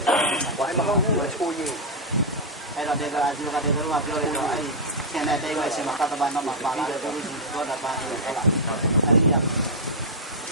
။ဘာမှမဟုတ်ဘူးချိုးရင်အဲ့တော့တေကရာဇီကတေကရာပြောတယ်တော့အဲ့ဒီဆင်းတဲ့တိတ်ဝဲရှင်မှာကတ္တဘာနမှာပါလာတယ်ဘုရားရှင်သောတာပန်လို့ဟောလား။အဲ့ဒီရ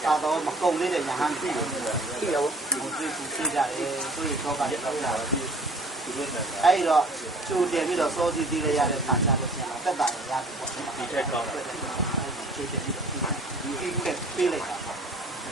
သာတော့မကုံလေးတဲ့ညာဟန်ပြီ။ရှိရောဘုရားသူရှိကြတယ်သူ့ရဲ့သောကလည်းတော့လာတယ်။အဲ့တော့ကျိုးတယ်ပြီးတော့စောစီတီးရရတဲ့ခါကျတော့ဆရာတက်တာရတယ်ပေါ့။ဒီထက်ကောင်းတယ်။ကျိုးတယ်ပြီးတော့ဒီအိတ်ကပေးလိုက်တာပေါ့။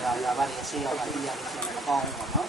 ဒါရွာကနေအရှိရောက်တာပြရလို့ရှိရင်မကောင်းဘူးပေါ့နော်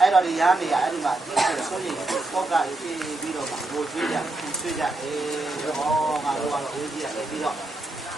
အဲ့တော့ဒီရားနေရအဲ့ဒီမှာဒီဆုံးနေပေါက်ကရေးပြီးတော့မှဘိုးကျွေးကြဆွေးကြတယ်ဟောငါတို့ကတော့ဦးကြီးရတယ်ပြီးတော့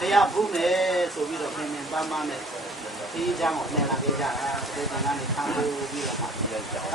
တရားဘူးမယ်ဆိုပြီးတော့ပြင်ပြင်ပန်းပန်းနဲ့ဒီအကြောင်းကိုနဲ့လာခဲ့ကြတာဒီကံကနေခံလို့ပြီးတော့မှ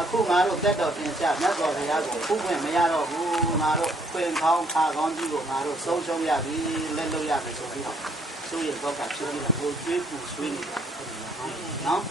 အခုငါတို့တက်တော်တင်ချမြတ်စွာဘုရားကိုခုခွင့်မရတော့ဘူးငါတို့ခွင့်ကောင်းခါကောင်းကြီးကိုငါတို့ဆုံးရှုံးရပြီလက်လွတ်ရပြီဆိုပြီးတော့ ဆိုရင်တော့ကဖြစ်ပြီးတော့ကိုကျွေးပူဆွေးနေတာနော်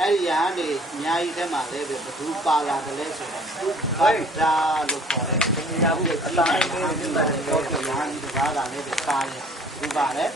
အဲ့ဒီဟာနေအများကြီးထဲမှာလည်းပဲဘသူပါလာတယ်လဲဆိုတော့သူဗဒ္ဒါလို့ခေါ်တယ်။ဒီညာဘူးအတိုင်းပဲဒီမှာတော့ညာဒီဘာသာလည်းပါတယ်။ဒီပါလေ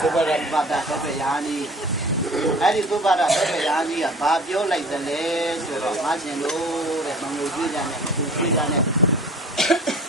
သုဘရဘဒသဗ္ဗယာနီအဲ့ဒီသုဘရသဗ္ဗယာနီကဘာပြောလိုက်တယ်လဲဆိုတော့ငါရှင်တို့တဲ့မငိုကြည့်ကြနဲ့သူကြည့်ကြနဲ့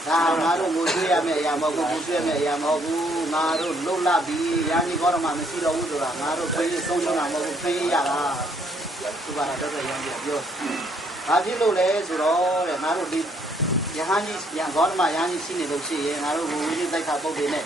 ဒါငါတို့ငိုကြွေးရမယ့်အရာမဟုတ်ဘူးငိုကြွေးရမယ့်အရာမဟုတ်ဘူးငါတို့လှုပ်လှပြီးရာဏီဘောရမမရှိတော့ဘူးဆိုတာငါတို့ဖိရင်ဆုံးရှုံးတာမဟုတ်ဘူးဖိရင်ရတာသူပါတော့တော့ရံပြပြောဘာဖြစ်လို့လဲဆိုတော့တဲ့ငါတို့ဒီယဟန်ကြီးယဟန်ဘောရမယဟန်ကြီးရှိနေလို့ရှိရင်ငါတို့ဘုံကြီးတိုက်ခါပုတ်တွေနဲ့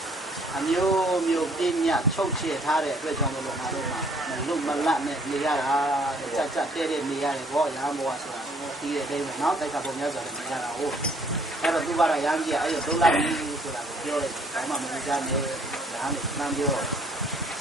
အမျိုးမျိုးပြင်းမြချုပ်ချယ်ထားတဲ့အတွက်ကြောင့်လို့ငါတို့ကမလုံမလတ်နဲ့နေရတာကြက်ကြက်တဲတဲနေရတယ်ဘောရဟန်ဘောဆိုတာဒီတဲ့အတိုင်းပဲနော်တိုက်ခါပုံများဆိုတာနေရတာဟုတ် အဲ့တော့သူဘာရရဟန်းကြီးကအဲ့ရဒုလကြီးဆိုတာကိုပြောလိုက်ဘာမှမလုပ်ကြနဲ့ရဟန်းနဲ့နှမ်းပြော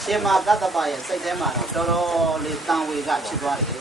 ရှင်မာကတ္တပရဲ့စိတ်ထဲမှာတော့တော်တော်လေးတန်ဝေကဖြစ်သွားတယ်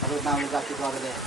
ဘလို့တန်ဝေကဖြစ်သွားတယ်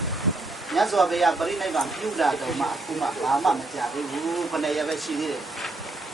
မြတ်စွာဘုရားပြိဋိဘံပြုတာတော့မှအခုမှဘာမှမကြသေးဘူးခဏရပဲရှိသေးတယ်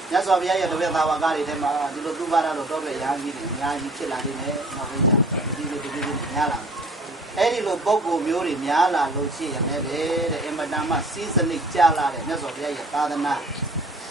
မြတ်စွာဘုရားရဲ့တပည့်သာဝကတွေထဲမှာဒီလိုသူပါရတော့တော့ပဲရာကြီးတွေအများကြီးဖြစ်လာနေတယ်နောက်ပိုင်းကျဒီလိုဒီလိုဒီများလာ အဲ့ဒီလိုပုံကိုမျိုးတွေများလာလို့ရှိရင်လည်းတဲ့အင်မတန်မှစီးစနစ်ကြလာတဲ့မြတ်စွာဘုရားရဲ့သာသနာ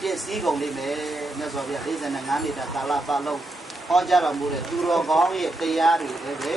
ပြည့်စည်ကုန်လိမ့်မယ်မြတ်စွာဘုရား45နှစ်တာကာလပတ်လုံးဟောကြားတော်မူတဲ့သူတော်ကောင်းရဲ့တရားတွေလည်းပဲ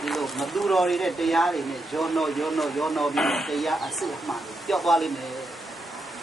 ဒီလိုမသူတော်တွေတဲ့တရားတွေနဲ့ရောနောရောနောရောနောပြီးတရားအစစ်အမှန်ပျောက်သွားလိမ့်မယ်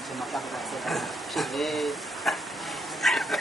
ကျွန်တော်ကတည်းကဆက်ဖြစ်လေ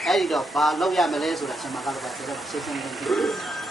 အဲ့ဒီတော့ဘာလုပ်ရမလဲဆိုတာကျွန်မကတော့ပြောတော့ရှင်းရှင်းလင်းလင်း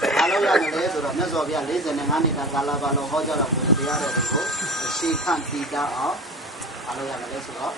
ဘာလုပ်ရမလဲဆိုတော့မြတ်စွာဘုရား45နှစ်ကာလပတ်လုံးဟောကြားတော်မူတဲ့တရားတော်တွေကိုအရှိခန့်တည်တာအောင်ဘာလုပ်ရမလဲဆိုတော့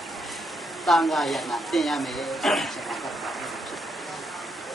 တန်ခါရနာသင်ရမယ်ကျွန်မကတော့ပြော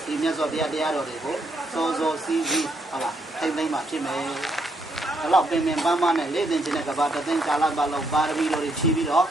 ဒီမြတ်စွာဘုရားတရားတော်တွေကိုစောစောစီးစီးဟုတ်လားထိမ့်သိမ့်မှဖြစ်မယ်။ဒါတော့ပင်ပင်ပန်းပန်းနဲ့လေးသင်ခြင်းနဲ့ကဘာတသိန်းကာလပတ်လုံးပါရမီတော်တွေဖြည့်ပြီးတော့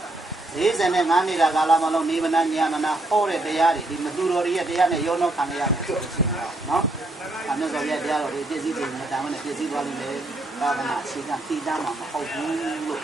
45နေတာကာလပတ်လုံးနေမနာညာနာဟောတဲ့တရားတွေဒီမသူတော်တွေရဲ့တရားနဲ့ရောနှောခံရမယ်ဆိုလို့ရှိရင်နော်။အမြတ်စွာဘုရားတရားတော်တွေပြည့်စည်ခြင်းနဲ့တာဝန်နဲ့ပြည့်စည်သွားလိမ့်မယ်။သာသနာအရှိကတည်တမ်းမှာမဟုတ်ဘူးလို့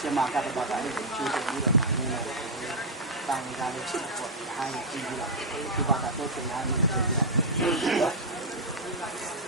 ရှင်မကတ္တပါကလည်းကျူးတယ်ပြီးတော့နင်းတယ်။တာဝန်ကလည်းဖြစ်ပေါ်တယ်။အားရကြည့်ပြီးတော့ဒီဘာသာတော့တရားနဲ့ဖြစ်ပြီးတော့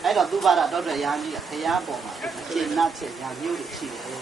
အဲ့တော့သူဘာသာတော့တရားကြီးကခရားပေါ်မှာရှင်းနှချက်ညာမျိုးတွေရှိတယ်။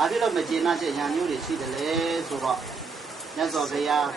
ဘာဖြစ်လို့မကျေနပ်ချက်ညာမျိုးတွေရှိတယ်လဲဆိုတော့မြတ်စွာဘုရား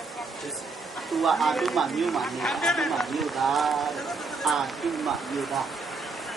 သူကအာတုမမျိုးမှာနေအာတုမမျိုးသားအာတုမမျိုးသား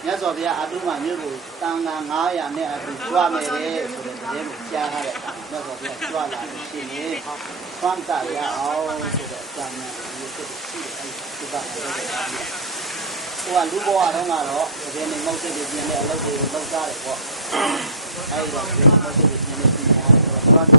မြတ်စွာဘုရားအာတုမမျိုးကိုတန်ခါ900နဲ့အတူကြွမယ်တဲ့ဆိုတဲ့သတင်းကိုကြားရတဲ့မြတ်စွာဘုရားကြွလာလို့ရှိရင်သွမ်းတရအောင်ဆိုတဲ့အကြောင်းနဲ့ဒီဖြစ်ရှိတယ်အဲ့ဒီသူကပြောတယ်ဟိုကလူဘဝတုန်းကတော့ဒီနေ့မုတ်စိတ်တွေပြင်းတဲ့အလုပ်တွေလုပ်ကြတယ်ပေါ့ အဲဒီတော့ဒီမုတ်စိတ်တွေပြင်းနေပြီဆိုတော့သူ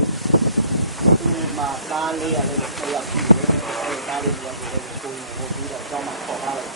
ဒီမှာကားလေးရတယ်လို့ပြောရပြီအဲဒီကားလေးရောက်တယ်ကိုယ်ကိုပြီးတော့ကြောင်းမှာခေါ်ထားတယ်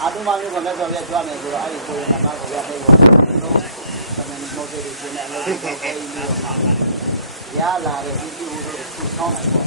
အာတုမမျိုးကလည်းဆိုပြကြွမယ်ဆိုတော့အဲဒီကိုယ်ကမှကိုရတဲ့ဘောလုံးသမန်မုတ်စိတ်တွေပြင်းတဲ့အလုပ်တွေလုပ်ပြီးတော့ရလာတဲ့ဒီလိုတွေသူဆောင်းတယ်ပေါ့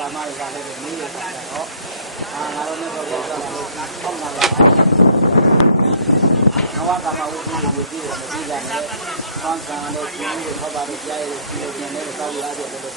ဒါကမှလည်းလည်းနေရတာတော့အာငါတို့လည်းတော့ပြောတာလို့ဆောင်းလာတာန ဝကမဝုဒ္ဓကိုကြည့်ရမကြည့်ကြနဲ့။ဆောင်းဆံနဲ့ကျင်းကိုထောက်ပါလို့ကြားရတဲ့ဒီလိုကျင်တဲ့တောင်းရတဲ့လို့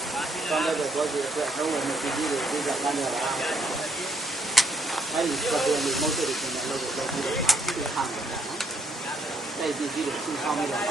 ဆောင်းတဲ့ဘောကြီးအတွက်လုံးဝမကြည့်ကြည့်လို့သိကြကမ်းရတာ။အဲဒီစတဲ့လူမဟုတ်တဲ့ကျင်တဲ့လို့လုပ်ပြီးတော့သူခံနေတာနော်။တိုက်ကြည့်ကြည့်လို့သူဆောင်းနေတာ။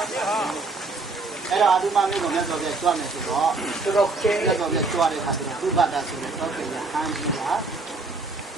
အဲ့တော့အဒုမမျိုးကိုမြတ်စွာဘုရားကြွမယ်ဆိုတော့သူတို့ကျင်းမြတ်စွာဘုရားကြွတဲ့အခါကျတော့သူဘတ်တာဆိုတဲ့သောကေယဟန်ကြီးက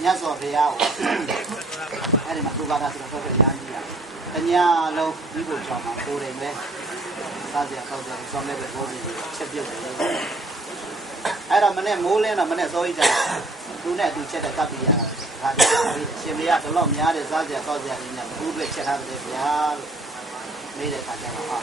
မြတ်စွာဘုရားကိုအဲ့ဒီမှာသူဘတ်တာဆိုတဲ့သောကေယဟန်ကြီးက တညာလုံးဒီကိုကြောင်းမှာကိုယ်တိုင်ပဲစားကြတော့ကြဆောင်းတဲ့ဘောကြီးချက်ပြုတ်တယ်အဲ့တော့မနေ့မိုးလင်းတော့မနေ့စောကြီးကြသူနဲ့သူချက်တဲ့ကပ်ပြီးရတာဒါတည်းရှင်မရတော့လောက်များတဲ့စားကြတော့ကြနေတယ်ဘူးတွေချက်ထားတယ်ဗျာလို့မေးတဲ့ခါကျတော့ဟာ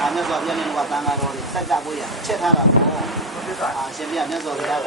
အာမြတ်စွာဘုရားနဲ့ကတန်ဃာတော်တွေစက်ကဖို့ရချက်ထားတာပေါ့အာရှင်ဘုရားမြတ်စွာဘုရားက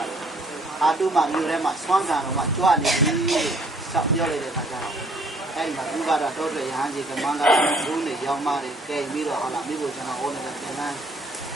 အာတုမမျိုးထဲမှာဆွမ်းခံတော်မှာကြွနေပြီလို့ဆောက်ပြောလိုက်တဲ့ခါကျတော့ အဲ့ဒီမှာဘုရားတော်တော်ရဟန်းကြီးကမန္တရာဘုန်းတွေရောင်းမတွေကဲပြီးတော့ဟာလာမိဖို့ကျွန်တော်ဟောနေတဲ့သင်္ကန်း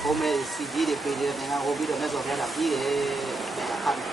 ဟိုမဲစီကြီးတွေပေးနေတဲ့သင်္ကန်းဟိုပြီးတော့မြတ်စွာဘုရားကပြီးတယ်ခါတယ်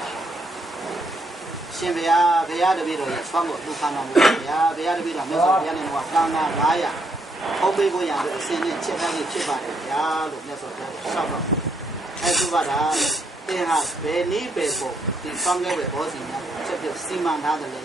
ရှင်ဘုရားဘုရားတပည့်တော်ရဲ့ဆွမ်းကိုလူခံတော်မူပါဗျာဘုရားတပည့်တော်မြတ်စွာဘုရားနဲ့တော့တန်ခါ900ဖုံးပေးကိုရတဲ့အစဉ်နဲ့ချက်သားကြီးဖြစ်ပါတယ်ဗျာလို့မြတ်စွာဘုရားရှောက်တော့အဲသူကဒါတင်ဟာဘယ်နည်းပဲပေါ့ဒီဆောင်းခဲ့ပဲဘောစီများချက်ပြစီမံထားတယ်လေ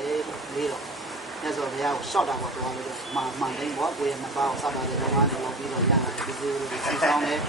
လေးတော့ မြတ်စွာဘုရားကိုရှောက်တာပေါ့တော်လို့မာမှန်တိုင်းပေါ့ကိုယ်ရဲ့နှစ်ပါးကိုစောက်တာတဲ့လောကနဲ့လောက်ပြီးတော့ရလာတယ်ဒီလိုဒီစီဆောင်တယ်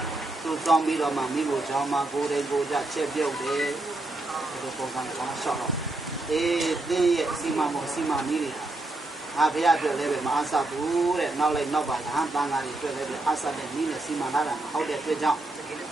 သူတောင်းပြီးတော့မှမိဖို့ကြောင်းမှာကိုယ်တိုင်ကိုယ်ကြချက်ပြုတ်တယ်ဒီလိုပုံစံကောင်းရှောက်တော့အေးတင်းရဲ့စီမံမို့စီမံနည်းတွေငါဘုရားအတွက်လည်းပဲမအားစဘူးတဲ့နောက်လိုက်နောက်ပါလဟန်တန်ဃာတွေအတွက်လည်းပဲအားစတဲ့နည်းနဲ့စီမံလာတာမဟုတ်တဲ့အတွက်ကြောင့်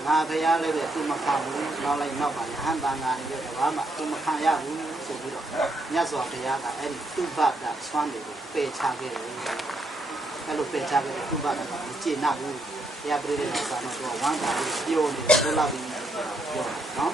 ငါဘုရားလည်းပဲသူမခံဘူးနောက်လိုက်နောက်ပါလဟန်တန်ဃာတွေအတွက်ဘာမှသူမခံရဘူးဆိုပြီးတော့မြတ်စွာဘုရားကအဲ့ဒီသူဘတာဆွမ်းတွေကိုပယ်ချခဲ့တယ်အဲ့လိုပယ်ချခဲ့တဲ့သူဘတာကမကျေနပ်ဘူးဘုရားပြည့်တဲ့ဆာတော့သူကဝမ်းသာပြီးပြောနေတယ်ဆိုလာပြီးပြောနော်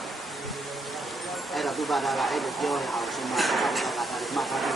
အဲ့တော့သူဘတာကအဲ့လိုပြောရအောင်ရှင်မဘုရားကဒါမှတ်ထားတယ်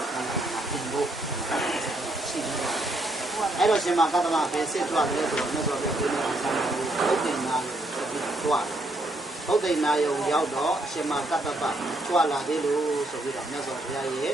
ပြင်ဖို့ရှိတယ် အဲ့တော့ရှင်မကတ္တမပဲစစ်သွားတယ်ဆိုတော့မြတ်စွာဘုရားပြောနေတာဆံလို့ဘုဒ္ဓနာကိုပြီးသွားဘုဒ္ဓနာယုံရောက်တော့ရှင်မကတ္တပကြွလာသေးလို့ဆိုပြီးတော့မြတ်စွာဘုရားရဲ့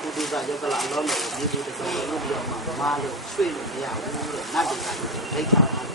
ကုသဇယောကလအလုံးကိုမြေကြီးတစ်စုံလုံးပြီးတော့မှမာလို့ရွှေ့လို့မရဘူးတဲ့နတ်တွေကဒိဋ္ဌာ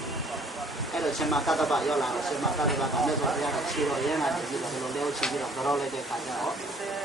အဲ့တော့ရှင်မကတ္တပရောက်လာတော့ရှင်မကတ္တပကမြတ်စွာဘုရားကခြေတော်ရဲငါတည်ပြီးတော့ဘယ်လိုလဲချီပြီးတော့ကြောလိုက်တဲ့ခါကျတော့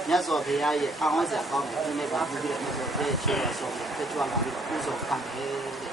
မြတ်စွာဘုရားရဲ့အောင်းဝဆရာကောင်းတဲ့ဒီနေ့ကပြီးပြီးတော့မြတ်စွာဘုရားခြေတော်ဆုံးတဲ့ကြွလာပြီးတော့ပူဇော်ခံတယ်တဲ့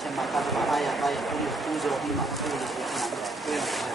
ရှင်မကတ္တပအားရပါရပူပူဇော်ပြီးမှပူဇော်ပြီးမှတွေ့တယ်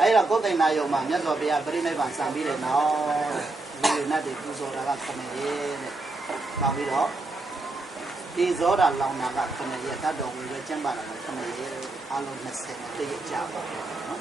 အဲ့တော့ကိုယ်တိုင်နာယုံမှာမြတ်စွာဘုရားပြိဋိဘံစံပြီးတဲ့နောက်ဒီနတ်တွေပူဇော်တာကခမရေတဲ့နောက်ပြီးတော့ ဒီဇောတာလောင်နာကခမရေတတ်တော်ဝင်ပဲကျမ်းပါတာကခမရေအလုံး20နဲ့တည့်ရကြပါနော်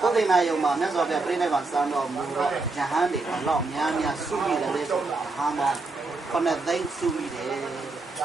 ကိုယ်တိုင်နာယုံမှာမြတ်စွာဘုရားပြိဋိဘံစံတော်မူတော့ယဟန်တွေတော့များများစုမိတယ်လေဆိုတော့ဟာမောခုနှစ်သိန်းစုမိတယ်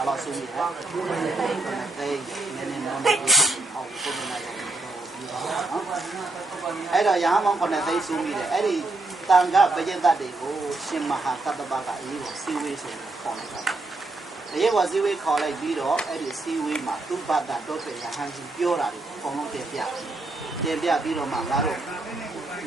ဘာစုမိလဲခုနှစ်သိန်းနည်းနည်းမောင်းနေအောင်ကိုယ်တိုင်နာယုံအဲ့တော့ရဟန်းမောင်းခုနှစ်သိန်းစုမိတယ်အဲ့ဒီတန်ခပရိသတ်တွေကိုရှင်မဟာကတ္တပကအရေးကိုစီဝေးဆိုခေါ်လိုက်တာ အရေးကစီဝေးခေါ်လိုက်ပြီးတော့အဲ့ဒီစီဝေးမှာသူပတ္တတောတေရဟန်းကြီးပြောတာတွေအကုန်လုံးတင်ပြတင်ပြပြီးတော့မှငါတို့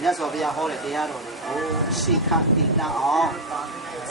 မြတ်စွာဘုရားဟောတဲ့တရားတော်တွေကိုရှိခတည်တတ်အောင်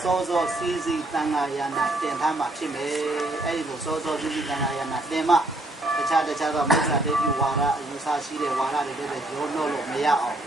စောစောစီစီတန်ဃာယာနာတင်ထားမှဖြစ်မယ်အဲ့ဒီလိုစောစောစီစီတန်ဃာယာနာတင်မှတခြားတခြားသောမိစ္ဆာဒိဋ္ဌိဝါဒအယူဆရှိတဲ့ဝါဒတွေလည်းရောနှောလို့မရအောင်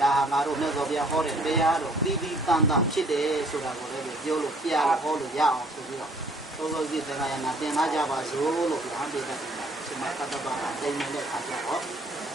ဒါဟာငါတို့မြတ်စွာဘုရားဟောတဲ့တရားတော်ပြီးပြီးတန်တန်ဖြစ်တယ်ဆိုတာကိုလည်းပြောလို့ပြလို့ဟောလို့ရအောင်ဆိုပြီးတော့ စောစောစီတန်ဃာယာနာတင်ထားကြပါစို့လို့ဗျာဒေသတင်တာရှင်မတတ္တပါအတိမ်နေတဲ့အခါကျတော့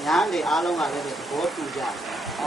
ညာနေအားလုံးကလည်းသဘောတူကြတယ်။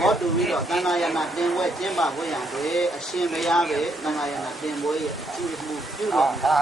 ဘောတူပြီးတော့သံဃာယနာတင်ပွဲကျင်းပဖို့ရန်တွေအရှင်ဘုရားပဲသံဃာယနာတင်ပွဲရဲ့အကျိုးမှုပြုတော်မူတာ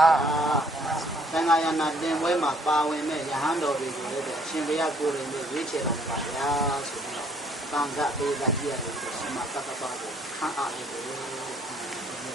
။သံဃာယနာတင်ပွဲမှာပါဝင်မဲ့ယဟန်တော်တွေကိုလည်းအရှင်ဘုရားကိုယ်တိုင်နဲ့ရွေးချယ်တော်မူပါဗျာဆိုပြီးတော့သံဃာဒေသကြီးရတယ်ရှင်မတတ္တပါကိုဟန်အားရတယ်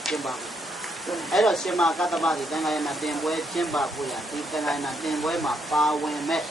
ကျင်းပဖို့ အဲ့တော့ရှင်မကတ္တပဒီတန်ခါယနာတင်ပွဲကျင်းပဖို့ရဒီတန်ခါယနာတင်ပွဲမှာပါဝင်မဲ့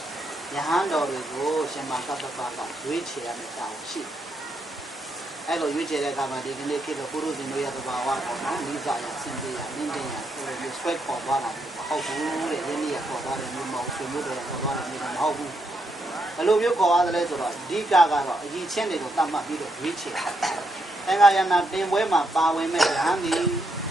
ယဟန်တော်တွေကိုရှင်မကတ္တပကရွေးချယ်ရမယ့်တာဝန်ရှိတယ်။အဲ့လိုရွေးချယ်တဲ့အခါမှာဒီကနေ့ခေတ်တော့ပုရုဇဉ်တို့ရဲ့သဘာဝပေါ့နော်မိစားရဆင်းပြေရနင်းတင်ရဆိုလို့ဆွဲခေါ်သွားတာမဟုတ်ဘူးတဲ့ယနေ့ရခေါ်သွားတယ်မျိုးမဟုတ်ဆွေမျိုးတွေခေါ်သွားတယ်မျိုးမဟုတ်ဘူး။ဘယ်လိုမျိုးခေါ်ရတယ်လဲဆိုတော့အဓိကကတော့အကြီးချင်းတွေကိုတတ်မှတ်ပြီးတော့ရွေးချယ်တာ။တန်ခါယနာတင်ပွဲမှာပါဝင်မဲ့ယဟန်ဒီ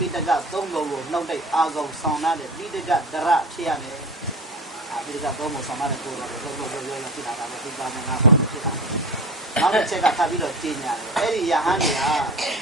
ပိတကသုံးလုံးကိုနှုတ်တိုက်အာကုံဆောင်ရတဲ့ပိတကဒရဖြစ်ရမယ်။အပိတကသုံးလုံးဆောင်ရတဲ့ကိုယ်တော်တွေလုံးလုံးရောရောဖြစ်တာကလည်းဒီပါနဲ့ငါပေါ့ဖြစ်တာ။နောက်တစ်ချက်ကထပ်ပြီးတော့ကျင်းညာတယ်။အဲ့ဒီယဟန်တွေက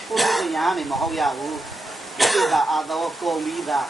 ပုရိသယဟန်တွေမဟုတ်ရဘူး။ပိတကအာသောကုံပြီးသား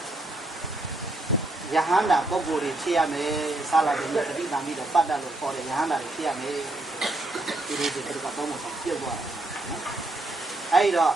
ယဟန္တာပုဂ္ဂိုလ်တွေဖြစ်ရမယ်ဆလာတယ်တတိတံပြီးတော့ပတ်တယ်လို့ခေါ်တယ်ယဟန္တာတွေဖြစ်ရမယ်ဒီလိုဒီကတော့ပုံမှန်ပြုတ်သွားတယ်နော်အဲ့တော့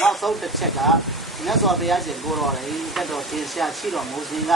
နောက်ဆုံးတစ်ချက်က မြတ်စွာဘုရားရှင်ကိုတော်တယ်တက်တော်ရှင်ရှာရှိတော်မူစဉ်က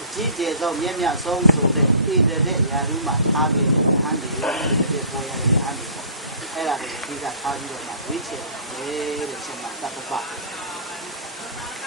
အကြီးကျယ်ဆုံးမြတ်မြတ်ဆုံးဆိုတဲ့ဣတတဲ့ယာရုမှာထားခဲ့တဲ့ဟန်ဒီရဲ့ပေါ်ရတဲ့ဟန်ဒီပေါ့အဲ့ဒါတွေအဓိကထားပြီးတော့မှဝိချေတယ်တဲ့ရှင်မတပ္ပပ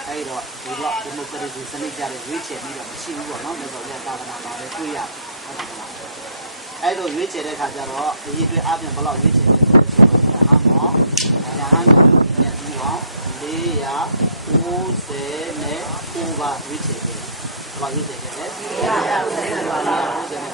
အဲ့တော့ဒီလောက်ဒီမိုကရေစီစနစ်ကြတဲ့ရွေးချယ်ပြီးတော့မရှိဘူးပေါ့နော်မြတ်စွာဘုရားသာသနာမှာလည်းတွေ့ရတယ်ဟုတ်တယ်မလားအဲ့လိုရွေးချယ်တဲ့ခါကျတော့အရေးတွေအပြင်ဘယ်လောက်ရွေးချယ်လဲဆိုတော့ဟာမောညာဟန်တော်မြတ်ကြီးအောင် 490နဲ့9ပါရွေးချယ်ခဲ့တယ်။ဘာရွေးချယ်ခဲ့လဲ490ပါ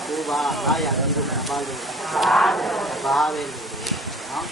9ပါ900ပြီးတော့ပါလို့ပါပဲလို့နော်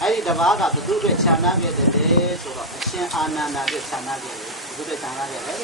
အဲ့ဒီတပါးကဘုသူအတွက်ခြံနာခဲ့တယ်လေဆိုတော့အရှင်အာနန္ဒာအတွက်ခြံနာခဲ့တယ်ဘုသူအတွက်ခြံနာခဲ့တယ်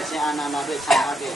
အရှင်အာနန္ဒာအတွက်ခြံနာခဲ့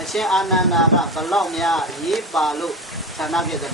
အရှင်အာနန္ဒာကဘလောက်များရေးပါလို့ခြံနာခဲ့တ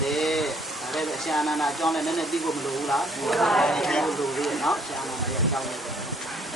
ယ်လေဒါလည်းအရှင်အာနန္ဒာအကြောင်းလည်းနည်းနည်းသိဖို့မလိုဘူးလားမလိုပါဘူးလိုသေးတယ်နော်အရှင်အာနန္ဒာရဲ့အကြောင်းလည်း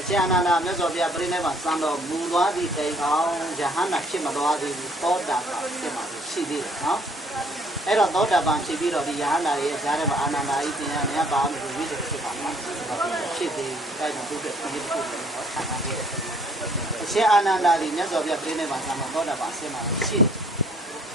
အရှင်အာနန္ဒာမြတ်စွာဘုရားပြိဋိဘံစံတော်မူသွားသည့်တိုင်အောင်ယဟန္တာဖြစ်မသွားသေးဘူးသောတာပန်ဖြစ်မှာရှိသေးတယ်နော်အဲ့တော့သောတာပန်ဖြစ်ပြီးတော့ဒီယဟန္တာရဲ့ဈာထဲမှာအာနန္ဒာကြီးသင်ရနေရပါမယ်ဆိုပြီးဆိုဖြစ်ပါမယ်ဖြစ်သေးတယ်အဲ့တော့သူ့အတွက်ဒီတစ်ခုကိုဟောထားတာခဲ့တယ်အရှင်အာနန္ဒာဒီမြတ်စွာဘုရားပြိဋိဘံစံတော်သောတာပန်ဆင်းမှာရှိတယ်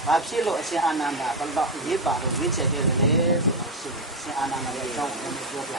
ဘာဖြစ်လို့အရှင်အာနန္ဒာဘလောက်ရေးပါလို့ဝိချက်ခဲ့တယ်လဲဆိုတော့ရှိတယ်အရှင်အာနန္ဒာရဲ့အကြောင်းကိုလည်းပြောပြ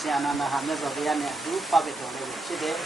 ရှင်အာနန္ဒာဟာမြတ်စွာဘုရားနဲ့အတူပပစ်တော်လေးဖြစ်တယ်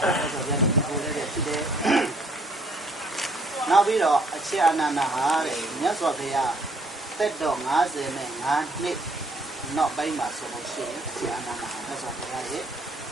မြတ်စွာဘုရားနဲ့ကိုယ်လေးဖြစ်တယ်နောက်ပြီးတော့အရှင်အာနန္ဒာဟာတဲ့မြတ်စွာဘုရားတက်တော်55နှစ်နောက်ပိုင်းမှာဆိုလို့ရှိရင်အရှင်အာနန္ဒာဟာမြတ်စွာဘုရားရဲ့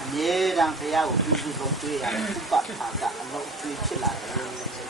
အမြဲတမ်းဘုရားကိုပြုစုလုပ်တွေ့ရတဲ့ဥပထာကအလုံးကျွေးဖြစ်လာတယ်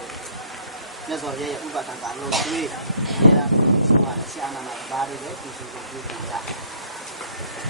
မြတ်စွာဘုရားရဲ့ဥပထာကအလုံးကျွေးအမြဲတမ်းပြုစုရတဲ့ဆရာနာနာဘာတွေပဲပြုစုလုပ်တွေ့ကြတာ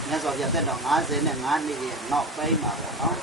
မြတ်စွာဘုရားတက်တော်55နှစ်ရဲ့နောက်ပိုင်းမှာပေါ့နော်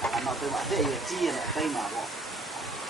ဒါနောက်ပိုင်းမှာအသက်အရွယ်ကြီးရတဲ့အပိုင်းမှာပေါ့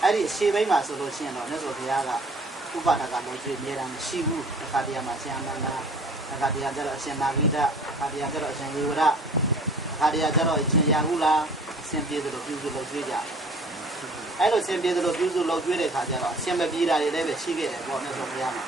အဲ့ဒီရှေးပိုင်းမှာဆိုလို့ရှိရင်တော့မြတ်စွာဘုရားကဥပဒါကလုံးကျွေးအမြဲတမ်းမရှိဘူးတစ်ခါတည်းမှာဆရာနာနာတစ်ခါတည်းကျတော့အရှင်နာဂိတတစ်ခါတည်းကျတော့အရှင်ဝေဝရခါတည်းကျတော့ရှင်ရာဟုလားအရှင်ပြေသလိုပြုစုလုပ်ကျွေးကြ အဲ့လိုရှင်ပြေသလိုပြုစုလုပ်ကျွေးတဲ့ခါကျတော့အရှင်မပြေတာတွေလည်းပဲရှိခဲ့တယ်ပေါ့နဲ့ဆိုဘုရားမှာ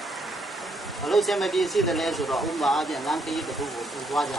ဘလို့ရှင်မပြေရှိတယ်လဲဆိုတော့ဥမာအပြင်လမ်းခရီးတစ်ခုကိုပူသွားကြ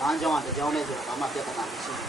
လမ်းကြောင်းကတစ်ကြောင်းနဲ့ဆိုတော့ဘာမှပြဿနာမရှိဘူး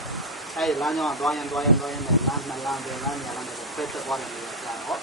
အဲ့ဒီလမ်းကြောင်းကသွားရင်သွားရင်သွားရင်နဲ့လမ်းနှစ်လမ်းပဲလမ်းညာလမ်းပဲဖက်သက်သွားတယ်လို့ပြောတာဟော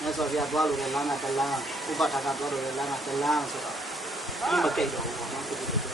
မြတ်စွာဘုရားသွားလို့လည်းလမ်းကတစ်လမ်းဥပထာကသွားလို့လည်းလမ်းကတစ်လမ်းဆိုတော့ဒီမကိတ်တော့ဘူးပေါ့နော်ဒီလိုပြော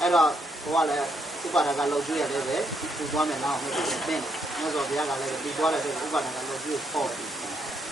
အဲ့တော့ဘုရားလည်းဥပါဒကလောက်ကျွေးရတယ်ပဲသူသွားမယ်နောက်မှပြန်တင် မြတ်စွာဘုရားကလည်းဒီသွားတဲ့ဥပါဒကလောက်ကျွေးပေါ့တယ်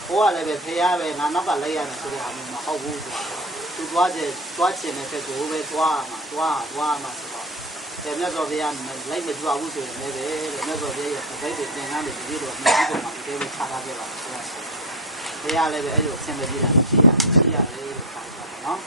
ဘုရားလည်းပဲဖះပဲငါနောက်ကလိုက်ရမယ်ဆိုတဲ့ဟာမျိုးမဟုတ်ဘူးသူသူသွားချင်သွားချင်တဲ့ဖက်ကိုပဲသွားမှာသွားသွားမှာဆိုတော့တယ်မြတ်စွာဘုရားလိုက်မကြွဘူးဆိုရင်လည်းပဲတဲ့မြတ်စွာဘုရားရဲ့တပိတ်တွေသင်္ကန်းတွေဒီလိုတော့မြတ်ကြီးပေါ်မှာဒီလိုချထားခဲ့ပါဆိုတော့ဘုရားလည်းပဲအဲ့လိုဆင်မပြေတာရှိရရှိရတယ်လို့ခါကြပါနော်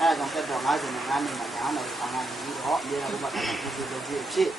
အဲဒါကြောင့်တက်တော်55နှစ်မှာညာတော်ဘာသာကြီးတော့အမြဲတမ်းဥပဒေပြုစုလုပ်ပြီးဖြစ်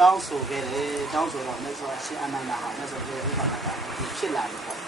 တောင်းဆိုခဲ့တယ်တောင်းဆိုတော့မြတ်စွာရှင်အနန္ဒာဟာမြတ်စွာဘုရားဥပဒေဖြစ်လာတယ်ပေါ့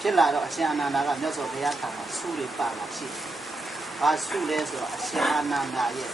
ဖြစ်လာတော့အရှင်အနန္ဒာကမြတ်စွာဘုရားထာမှာဆုတွေပါလာရှိတယ်။ဘာဆုလဲဆိုတော့အရှင်အနန္ဒာရဲ့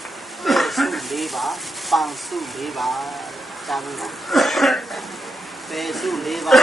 ဆု၄ပါးပန်ဆု၄ပါးကြားလို့ပေစု၄ပါး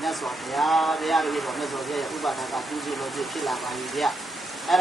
မြတ်စွာဘုရားဘုရားတပည့်တော်မြတ်စွာဘုရားရဲ့ဥပဒါကပြုစုလို့ဖြစ်လာပါပြီဗျာအဲ့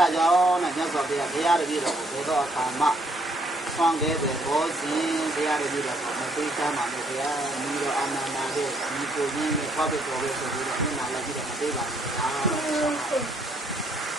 ဒါကြောင့်နဲ့မြတ်စွာဘုရားဘုရားတပည့်တော်ကိုဘယ်တော့အခါမှဆွမ်းခဲ့တဲ့ဘောဇင်ဘုရားတပည့်တော်ကိုမသိချမ်းပါနဲ့ဘုရားမိတော်အာနန္ဒာရဲ့မိကိုရင်းနဲ့ဖွားပြတော်ပဲဆိုပြီးတော့မျက်နှာလိုက်ပြီးတော့မသိပါဘူးဗျာ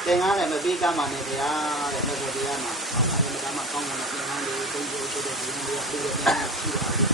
သင်္ကန်းလည်းမပြီးကမ်းပါနဲ့ဗျာတဲ့မြတ်စွာဘုရားမှာဟောတာလည်းကမ်းမှာကောင်းတဲ့သင်္ကန်းတွေတုံးရုပ်ရှိတဲ့ဒီလိုမျိုးပြည့်တဲ့သင်္ကန်းရှိပါတယ်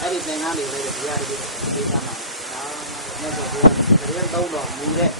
အဲ့ဒီသင်္ကန်းတွေလည်းဘုရားတပည့်တော်မသိကမ်းပါဒါမြတ်စွာဘုရားတရင်သုံးတော်မူတဲ့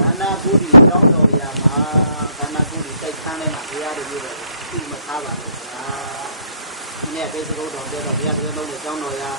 ဒါနာကုတိတောင်းတော်ရာမှာဒါနာကုတိစိတ်ခမ်းထဲမှာဘုရားတပည့်တော်သိမထားပါနဲ့ဗျာ ဒီနေ့ဘေးစကုတ်တော်ပြောတော့ဘုရားတပည့်တော်ရဲ့တောင်းတော်ရာ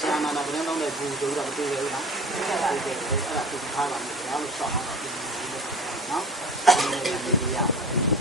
ဆရာနာနာတရင်သုံးတဲ့ဘူဆိုပြီးတော့မတွေ့ရဘူးလားဟုတ်ကဲ့အဲ့ဒါသိထားပါနဲ့ဗျာလို့ဆောင်းတော့ပြင်နေတယ်နော်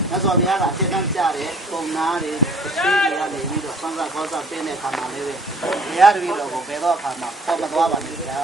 မြတ်စွာဘုရားကအထက်တန်းကြတဲ့ပုံနာတွေအရှိတွေကနေပြီးတော့ဆန်းစားခေါ်စားပြင်းတဲ့ခါမှာလည်းပဲဘုရားတပည့်တော်ကိုဘယ်တော့အခါမှာပေါ်မသွားပါနဲ့ဗျာ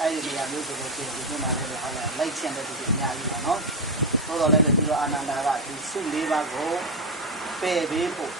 အဲ့ဒီနေရာမျိုးဆိုလို့ရှိရင်ဒီမှာလည်းဟုတ်လားလိုက်ချင်တဲ့သူတွေအများကြီးပါနော်သို့တော်လည်းဒီလိုအာနန္ဒာကဒီစုလေးပါးကို ပယ်ပေးဖို့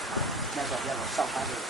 မြတ်စွာဘုရားကစောက်ထားတယ်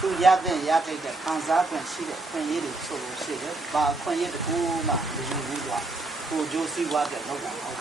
သူရတဲ့ရထိုက်တဲ့ခံစား권ရှိတဲ့ခွင့်ရည်တွေဆိုလို့ရှိတယ်။ဘာခွင့်ရည်တခုမှမယူဘူးကွာ။ကိုကြိုးစည်းဝါးတဲ့လောက်တာဟုတ်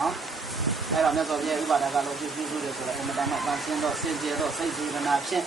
နော်။အဲ့တော့မြတ်စွာဘုရားဥပါဒကလို့ပြုပြုစုတယ်ဆိုတော့အင်မတန်မှပန်းရှင်းတော့စင်ကြယ်တော့စိတ်စေတနာဖြင့်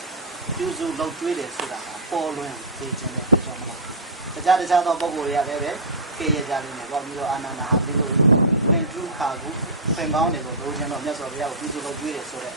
ပြုစုလုပ်ကျွေးတယ်ဆိုတာပေါ်လွင်သိခြင်းတဲ့ကြောင့်မလား။တခြားတခြားသောပုဂ္ဂိုလ်တွေကလည်းပဲကေရကြလိမ့်မယ်။ဘာပြီးတော့အာနန္ဒာဟာဒီလို ဝင်ကျူးခါကူပင်ကောင်းတွေကိုလိုချင်တော့မြတ်စွာဘုရားကိုပြုစုလုပ်ကျွေးတယ်ဆိုတဲ့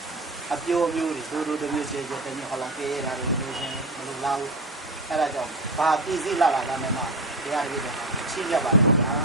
အပြိုးမျိုးတွေဒိုးဒိုးတမျိုးချေချေတမျိုးဟောလာကေရတာတွေလိုချင်မလို့လာဘူး။အဲ့ဒါကြောင့်ဘာပြည့်စည်လာလာတာနဲ့မှတရားတွေတော့ချိရပါလိမ့်မယ်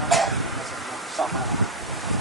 ။ဆောက်ပါလား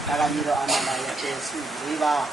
။ဒါကညီတော်အာနန္ဒာရဲ့ကျေစု၄ပါး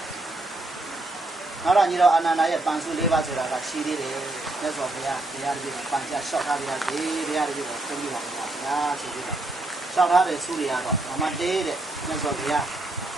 နောက်တော့ညီတော်အာနန္ဒာရဲ့ပန်စု၄ပါးဆိုတာကရှိသေးတယ်။မြတ်စွာဘုရားတရားတွေပန်ကြလျှောက်ထားပြရစေ။တရားတွေကိုခွင့်ပြုပါဘုရား။ဆိုပြီးတော့ လျှောက်ထားတဲ့စုတွေကတော့မမတေးတဲ့မြတ်စွာဘုရားဘ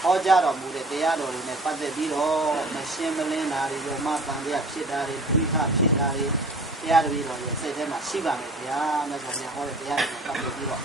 ဟောကြားတော်မူတဲ့တရားတော်တွေနဲ့ပတ်သက်ပြီးတော့မရှင်းမလင်းတာတွေရောမတန်တရားဖြစ်တာတွေဒုက္ခဖြစ်တာတွေတရားတပည့်တော်ရဲ့စိတ်ထဲမှာရှိပါမယ်ဗျာမြတ်စွာဘုရားဟောတဲ့တရားတွေပတ်သက်ပြီးတော့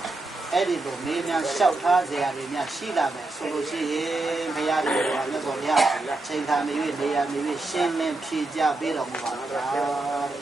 အဲ့ဒီလိုမေးများလျှောက်ထားစရာတွေများရှိလာမယ်ဆိုလို့ရှိရင်ဘုရားတော်ကမြတ်စွာဘုရားချိန်ခါနေ၍နေရာနေ၍ရှင်းလင်းဖြေကြပေးတော်မူပါဗျာတဲ့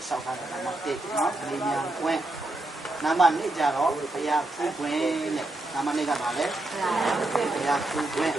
လျှောက်ထားတဲ့နာမတိတ်နော်မေးများကွင်း နာမနှစ်ကြတော့ဘုရားဖူးခွင်းတဲ့နာမနှစ်ကပါလေဘုရားဖူးခွင်း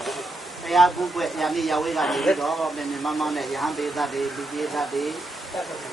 တရားကူးကွယ်ရာမိရဝေးကနေပြီးတော့မြင်မြင်မမနဲ့ယဟန်ပေသတ်တွေလူပြေသတ်တွေ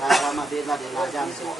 ဒါကမှပေသတ်တွေလာကြမယ်ဆို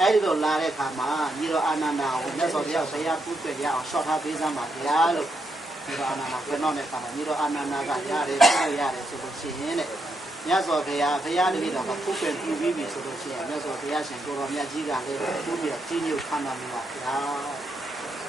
အဲဒီလိုလာတဲ့အခါမှာညီတော်အာနန္ဒာကိုမြတ်စွာဘုရားဆရာကူးကွယ်ရအောင်ရှော့ထားပေးစမ်းပါဗျာလို့ညီတော်အာနန္ဒာပြန်တော့တဲ့အခါမှာညီတော်အာနန္ဒာကရတယ်ပြည့်ရတယ်ဆိုလို့ရှိရင်တဲ့ မြတ်စွာဘုရားဘုရားတပည့်တော်ကဖုတ်ပြန်ပြုပြီးပြီဆိုလို့ရှိရင်မြတ်စွာဘုရားရှင်ကိုတော်မြတ်ကြီးကလည်းပြုပြီးတော့ကြီးညို့ခံတော်မူပါဗျာ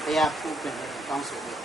ဘုရားဖုတ်ပြန်တောင်းဆိုပြီး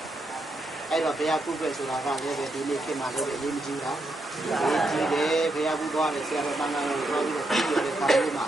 အဲ့တော့ဘုရားကုကွယ်ဆိုတာကလည်းပဲဒီနေ့ခေတ်မှာလည်းပဲအရေးမကြီးတာအရေးကြီးတယ်ဘုရားကုသွားတယ်ဆရာတော်တန်တန်တော်ပြောပြီးတော့ပြီးရတဲ့ခါလေးမှာ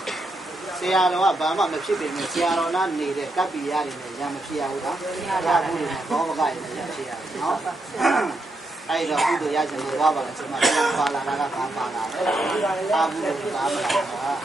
ဆရာတော်ကဘာမှမဖြစ်ပေမဲ့ဆရာတော်နာနေတဲ့ကပ္ပိယတွေနဲ့ရံမဖြစ်ရဘူးလားရဘူးတွေနဲ့ဘောဘကတွေနဲ့ရဖြစ်ရတယ်နော် အဲ့တော့ကုသိုလ်ရခြင်းလို့သွားပါလားကျွန်မပြန်ပါလာတာကဘာပါလာလဲအာဟုတို့ပါမလား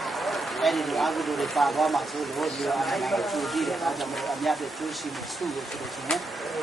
အဲ့ဒီလိုအာဟုတို့တွေပါသွားမှဆိုလို့ဒီလိုအားနဲ့ကျူကြည့်တယ်အဲဒါကြောင့်မို့အများပြကျိုးရှိမှုစုလို့ဆိုလို့ချင်းမြ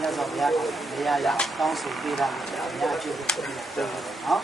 တ်စွာဘုရားနေရာရတောင်းဆိုပေးတာလို့အများကျိုးလို့ပြောတယ်နော်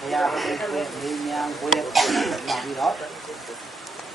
ဘုရားဘုရားနေညာကိုရလာပြီးတော့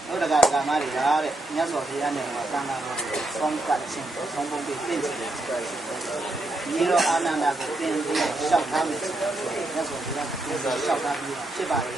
ဘုရားကဓမ္မတွေကတဲ့မြတ်စွာဘုရားနဲ့မှာတန်ခါတော်ဆောင်းကချင်းဆောင်းပုံပြီးပြင်ချင်တယ် ညီတော်အာနန္ဒာကိုပြင်ပြီးရှောက်ထားမယ်ဆိုတော့မြတ်စွာဘုရားကိုရှောက်ထားပြီးဖြစ်ပါလေ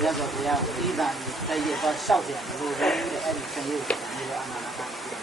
မြတ်စွာဘုရားဤသာတည့်ရတော့ရှောက်ပြန်လို့ပဲတဲ့အဲ့ဒီဆင်းရဲကိုညီတော်အာနန္ဒာက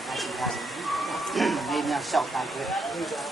နာရှိထားတယ်မေးများရှောက်ထားခဲ့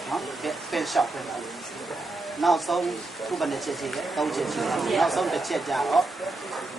နော်ပြန်ရှောက်ခဲ့တာနောက်ဆုံးခုဘယ်နှချက်ရှိလဲ၃ချက်ရှိတယ်နောက်ဆုံးတစ်ချက်ကြတော့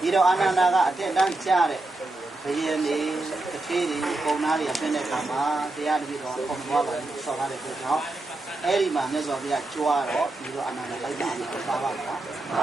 ဒီတော့အာနန္ဒာကအတက်တန်းကြားတဲ့ ဘယင်းနေတစ်ထေးတွေပုံနာတွေအင်းတဲ့ခါမှာတရားတပည့်တော်ပုံသွားပါလို့ဆော်ထားတဲ့အတွက်ကြောင့်အဲ့ဒီမှာမြတ်စွာဘုရားကြွားတော့ဒီတော့အာနန္ဒာလိုက်ပါလို့ပါပါလား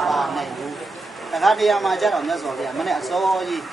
ပါနိုင်ဘူးတခါတရံမှာကျတော့မြတ်စွာဘုရားမနေ့အစောကြီး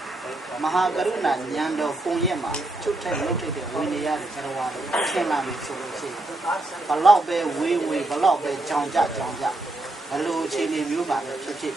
မဟာကရုဏာဉာဏ်တော်ပုံရက်မှာချုပ်ထိုက်လုတ်ထိုက်တဲ့ဝိနည်းရတဲ့ကရဝါတွေဆင်လာမယ်ဆိုလို့ရှိရင်ဘလောက်ပဲဝေးဝေးဘလောက်ပဲကြောင်ကြကြောင်ကြဘလို့အခြေအနေမျိုးပါပဲဖြစ်ဖြစ်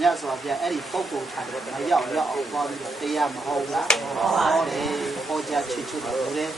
မြတ်စွာဘုရားအဲ့ဒီပုဂ္ဂိုလ်ထိုင်မရောက်ရောက်အောင်သွားပြီးတော့တရားမဟုတ်လားဟောတယ်ဟောကြားချစ်ချွတ်တော်တယ်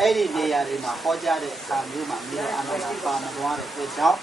အဲ့ဒီနေရာတွေမှာဟောကြားတဲ့အခါမျိုးမှာမြေတော်အာနန္ဒာပါမသွားတဲ့အတွက်ကြောင့်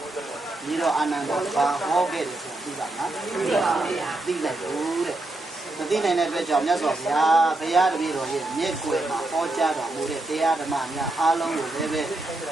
မြေတော်အာနန္ဒာပါဟောခဲ့တယ်ဆိုပြီးပါလားသိပါဗျာသိလိုက်လို့တဲ့ မသိနိုင်တဲ့အတွက်ကြောင့်မြတ်စွာဘုရားဘုရားတပည့်တော်ရဲ့မြင့်ကွယ်မှာဟောကြားတော်မူတဲ့တရားဓမ္မများအားလုံးကိုလည်းပဲ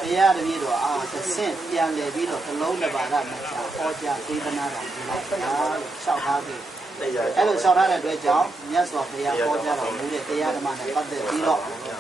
ဘုရားတပည့်တော်အားသဆင့်ပြန်လည်ပြီးတော့သလုံးတစ်ပါးကမှချဟောကြားပေးသနာတော်မူလိုက်ပါလို့လျှောက်ထားပြီး အဲ့လိုလျှောက်ထားတဲ့အတွက်ကြောင့်မြတ်စွာဘုရားဟောကြားတော်မူတဲ့တရားဓမ္မနဲ့ပတ်သက်ပြီးတော့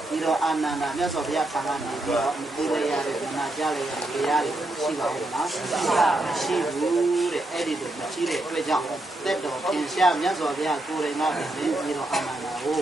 ပြီးတော့အာနန္ဒာမြတ်စွာဘုရားထံကနေပြီးတော့မသိရတဲ့မနာကြရတဲ့တရားတွေရှိပါဦးလားရှိဘူးတဲ့အဲ့ဒီလိုမရှိတဲ့အတွက်ကြောင့်သက်တော်သင်ရှားမြတ်စွာဘုရားကိုယ်တိုင်ကလည်းပြီးတော့အာနန္ဒာကို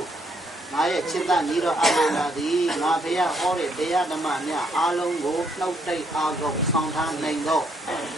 ငါရဲ့จิตတညီတော်အာနန္ဒာသည်ငါဘုရားဟောတဲ့တရားဓမ္မများအားလုံးကိုနှုတ်တိတ်အားကုန်ဆောင်ထားနိုင်သော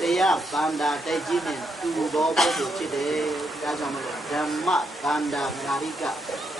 တရားဗန္ဒာတိုက်ကြီးနှင့်တူသောပုဂ္ဂိုလ်ဖြစ်တယ်။ဒါကြောင့်မလို့ဓမ္မဗန္ဒာမာရိက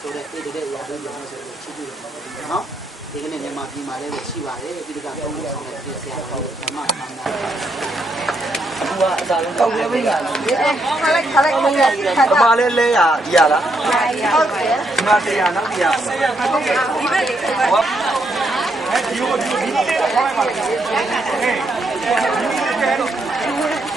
ဆိုတဲ့ဣတိတဲ့ရာဇဝင်မျိုးဆိုလို့ချစ်ကြည့်ရမှာနော်။ဒီကနေ့မြန်မာပြည်မှာလည်းရှိပါတယ်။ပြီးတော့သုံးဖို့ဆောင်တဲ့ပြည့်စရာတော်ဓမ္မဗန္ဒာသူကအစားလုံးကောက်ရပြီလား။ခလိုက်ခလိုက်မရဘူး။အမလေးလဲရဒီရလား။ဟုတ်တယ်။ဒီမှာတရားနောက်တရား။ဒီဘက်လေးဆက်ပါ။အဲဒီကိုဒီကိုဒီလေးတော့ဘာမှမလုပ်ဘူး။ဟဲ့။ဒီလေးကျဲတော့ဆောင်းနေတယ်။ဘာလို့စားရကြမှာလဲ။ဘယ်တော့ဘာလို့ဝေးနေရော။ကိုသူများဝင်တော့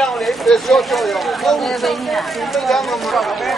ရအောင်လေ။ပြောချောရအောင်။ဟုတ်တယ်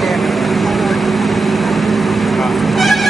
ဘယ်နည်း။သူ off.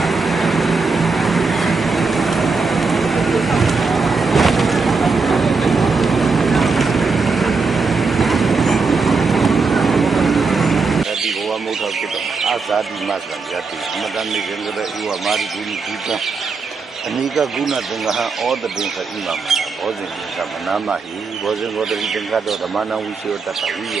ဩတပင်ခဣမမဘောဇင်သင်္ကမနာမဟိဘောဇင်ဘောတတိသင်္ကတော့ဓမ္မနာဝိသေတတဝိယ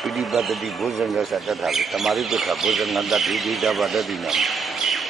ပိဋိပတ်တိဘောဇင်ကသတ္တသသမာရိတုခဘောဇင်ငန္တတိဒိဋ္ဌဘဒတိန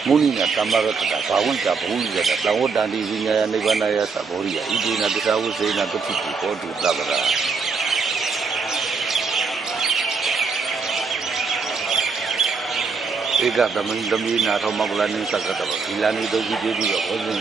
မုနိနာသမ္မာရတ္တဘာဝန္တဘုရိယတသဝတ္တန္တိဝိညာယနိဗ္ဗာနယသဘောရိယဣတိနာတသဝုစေနာတတိတိဟောတုသဗ္ဗရာဧကသမိန်သမီးနာထောမကလနိသက္ကတဘဒီလာနိဒုက္ခိတေတိရောဘောဇင်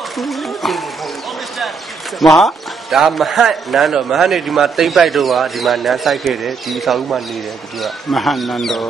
မုတ်သိတိတရားဥပြီးတော့စီးပွားရေးလုပ်စားတယ်အော်ပြန်ပြောတော့မဟာဒါမဟတ်နန်းတော်မဟတ်နေဒီမှာတိမ့်ပိုက်တော့ကဒီမှာနန်းဆိုင်ခဲ့တယ်ဒီအဆောက်အဦမှာနေတယ်သူကမဟာနန္ဒော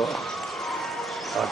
အာ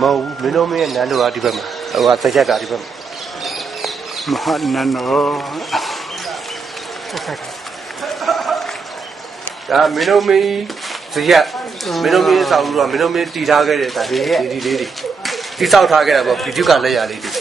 မဟုတ်ဘူးမင်းတို့မင်းရဲ့နန်းတော်ကဒီဘက်မှာဟိုကဆက်ချက်ကဒီဘက်မှာမဟာနန္ဒောဒါမင်းတို့မင်းဇရက်မင်းတို့မင်းဆောက်လို့တော့မင်းတို့မင်းတည်ထားခဲ့တဲ့ဒါဒီဒီလေးတွေတိဆောက်ထားခဲ့တာပေါ့ဗီဒီယိုကလက်ရလေးတွေ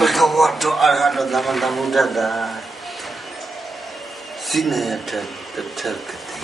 ဘဂ ဝတောအရဟတောသမ္မာသမ္ဗုဒ္ဓတ္တစိနေတတတကတိ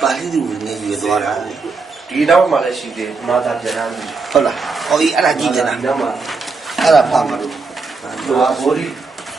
ပါဠိတွေနေရသွားတာဒီနောက်မှာလည်းရှိသေးတယ်မာသာပြန်လာပြီဟုတ်လားဟောဒီအဲ့ဒါကြည့်ကြတာဒီနောက်မှာအဲ့ဒါဖာမလို့ဟိုဘောဒီ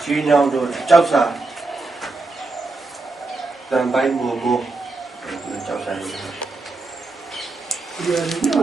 ချင်းညောင်းတို့ကြောက်စာ တန်ပိုင်းမို့မို့ကြောက်စာလေး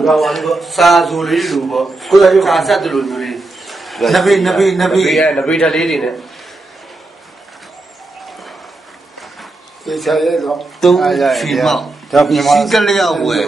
ဘာဝါလို့စာဆိုလေးလိုပေါ့ကိုယ်ကစာဆက်တယ်လို့မျိုးလေးနဘေနဘေနဘေဘေးရဲ့နဘေးတလေးတွေနဲ့သေချာရဲ့တော့သုံးချီမောက်ဒါမြန်မာစီကလျောက်ဝယ်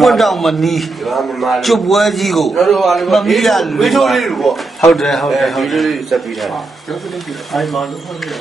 ပွတ်တော့မနီးဒီမှာမြန်မာလေးကျွတ်ပွဲကြီးကိုတို့တို့ဟာလေးပေါ့မမီးရလူဝေးထိုးလေးလိုပေါ့ဟုတ်တယ်ဟုတ်တယ်ဟိုဟုတ်တယ်လေးစက်ပြီးတာရုပ်ကလေးကြီးအိုင်မာလို့ဟုတ်တယ်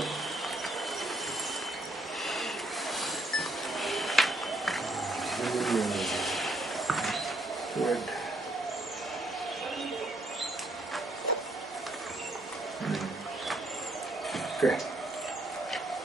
ကဲ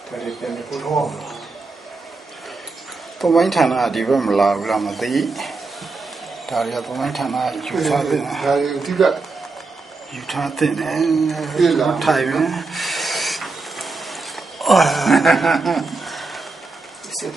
ဒါလေးပြန်ပြီးပို့တော့သုံးပိုင်းဌာနကဒီဘက်မလာဘူးလားမသိဒါတွေကသုံးပိုင်းဌာနယူထားတဲ့ဒါအဓိကယူထားတဲ့နဲ့ပြေးလာထိုင်ပဲစစ်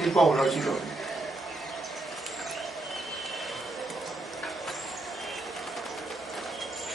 ဒီပေါ့တော့ရှိတော့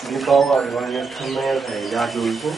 ဒီကောင်းကလည်းဘာလဲထမင်းရရာကျိုးပေါ့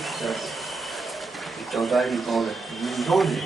ဒီကြောက်တိုင်းဒီကောင်းတယ်ဒီတော့နေ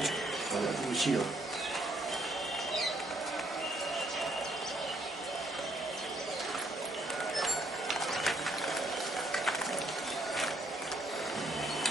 ဟုတ်တယ်ရှိတော့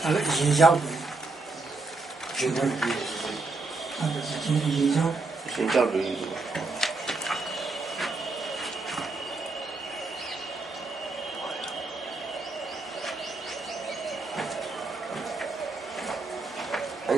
အဲ့ဒါရေရောက်တယ်ရေရောက်တယ်အဲ့ဒါရေရောက် ရှင်ကြောက်တယ်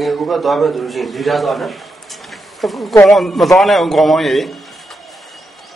ငယ်ကိုပဲသွားမယ်ဆိုလို့ရှိရင်ဒီသားသွားနော်ကောင်းကောင်းမသွားနဲ့အောင်ကောင်းကောင်းရေ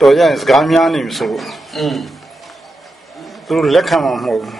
တော်ရရင်စကားများနေပြီဆိုอืมသူတို့လက်ခံမှာမဟုတ်ဘူး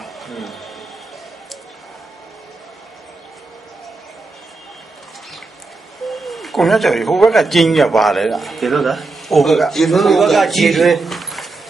ကိုမြတ်ကျော်ဟိုဘက်ကကျင်းရပါတယ်လားဒီလိုလားဟိုဘက်ကဒီဘက်ကကြည်တွင်း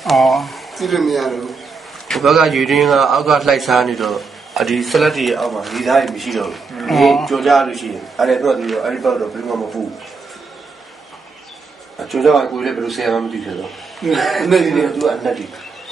အော်ကြည့်လို့မရဘူးဒီဘက်ကကြည်တွင်းကအောက်ကလှိုက်စားနေတော့ အဒီဆက်လက်တွေအောက်မှာဒီသားတွေမရှိတော့ဘူးဒီကြော်ကြလို့ရှိရင်အဲ့ဒါတော့ဒီတော့အဲ့ဒီဘက်တော့ဘယ်မှမပူအကြော်ကြကကိုလည်းဘယ်လိုဆရာမှမသိသေးတော့အနဲ့ဒီကသူကအနဲ့ဒီ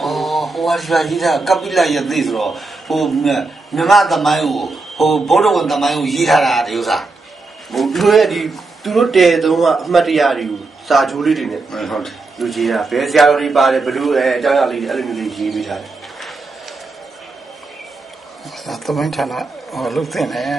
อ๋อဟိုဟာဒီပါကြီးတာကပိလရသိဆိုတော့ဟိုမြမသမိုင်းကိုဟိုဘုဒ္ဓဝန်သမိုင်းကိုရေးထားတာဒီဥစ္စာဟိုသူတို့ရဲ့ဒီသူတို့တဲတုံးကအမှတ်တရတွေကိုစာကြိုးလေးတွေနဲ့ဟုတ်တယ်လူကြီးတာဘယ်ဆရာတော်တွေပါတယ်ဘယ်လိုအဲအကြောင်းအရာလေးတွေအဲ့လိုမျိုးလေးရေးပေးထားတယ် သာသမင်းဌာနဟောလုတ်တင်တယ်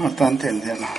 မတန်တင်တယ်နော်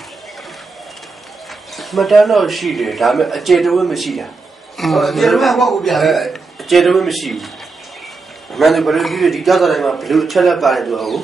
မတန်းတော့ရှိတယ်ဒါပေမဲ့အကျေတဝဲမရှိတာဟိုဒီလိုမှဟောကိုပြတယ်အကျေတဝဲမရှိဘူးအမှန်တကယ်ဘယ်လိုကြည့်ဒီကြောက်စားတိုင်းမှာဘယ်လိုအချက်လက်ပါတယ်သူဟုတ်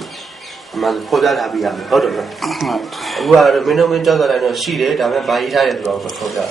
အမှန်ဖော်ပြထားပြီးရမယ်ဟုတ်တယ်မလားအခုကတော့မင်းတို့မင်းကြောက်စားတိုင်းတော့ရှိတယ်ဒါပေမဲ့ဘာရေးထားတယ်ဆိုတော့ဖော်ပြတယ်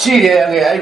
ရှိတယ်အငယ်အဲ့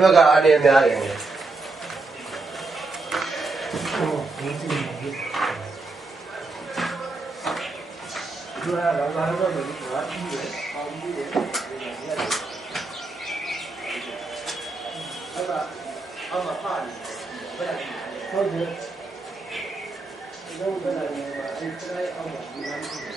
ဒီဘက်ကအားနေများတယ်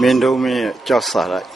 မင်းတို့မင်းရဲ့ကြောက်စားလိုက်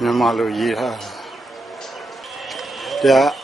မြန်မာလိုရေးထားတာဒါ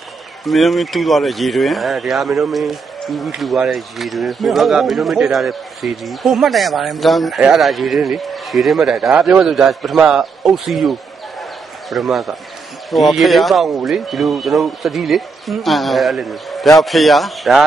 မင်းတို့မင်းတူးသွားတဲ့ရေတွင်အဲဒီဟာမင်းတို့မင်းပြီးပြီးလှူသွားတဲ့ရေတွေဟိုဘက်ကမင်းတို့မင်းတက်ထားတဲ့ဇီဒီဟိုမှတ်တယ်ရပါတယ်ဒါအဲအဲ့ဒါရေတွင်းလေရေတွင်းမတိုင်ဒါပြောမှဆိုဒါပထမအုပ်စီယိုပထမကဒီရေတွင်းပေါင်းကိုလေဒီလိုကျွန်တော်စတိလေအဲအဲ့လိုမျိုးဒါဖေယာဒါ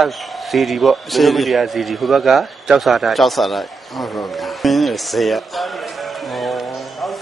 ဇီဒီပေါ့မင်းတို့မင်းတရားဇီဒီဟိုဘက်ကကြောက်စာတိုင်းကြောက်စားလိုက်ဟုတ်ဟုတ်မင်းရဲ့ဇေယဩ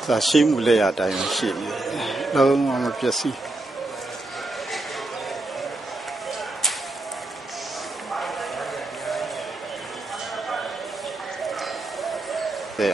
သာရှိမှုလက်ရအတိုင်းရှိနေတယ်လုံးဝမပျက်စီး တဲ့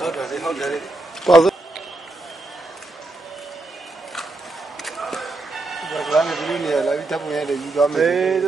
ဟုတ်တယ်ဟုတ်တယ်သွားစဘာလဲဒီနေ့လာပြီးတပ်ပုံရတယ်ယူသွားမယ်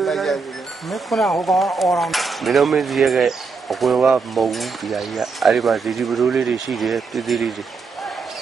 လိုက်ကြပြီမင်းခုနဟိုကောင်အော်တော်မင်းတို့မင်းစီရဲ့အကွယ်ကမဟုတ်ဘူးဒီဟာကြီးကအဲ့ဒီမှာဇီဒီဘရိုးလေးတွေရှိတယ်ပြည့်သေးလေးတွေ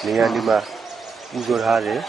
နေရာဒီမှာပူဇော်ထားတယ်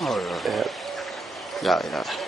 ဟုတ်ရအဲရရဒီကဒါ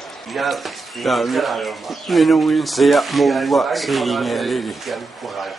မင်းတို့ဝင်ဇေယမဟုတ်ဘူးကစီရီငယ်လေးတွေ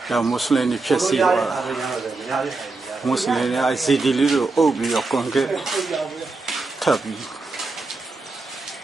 ဒါမွတ်စလင်တွေဖြစ်စီသွားတာမွတ်စလင်တွေအစီဒီလေးတို့အုပ်ပြီးတော့ကွန်ကရစ်ထပ်ပြီး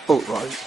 အုပ်သွားပြီ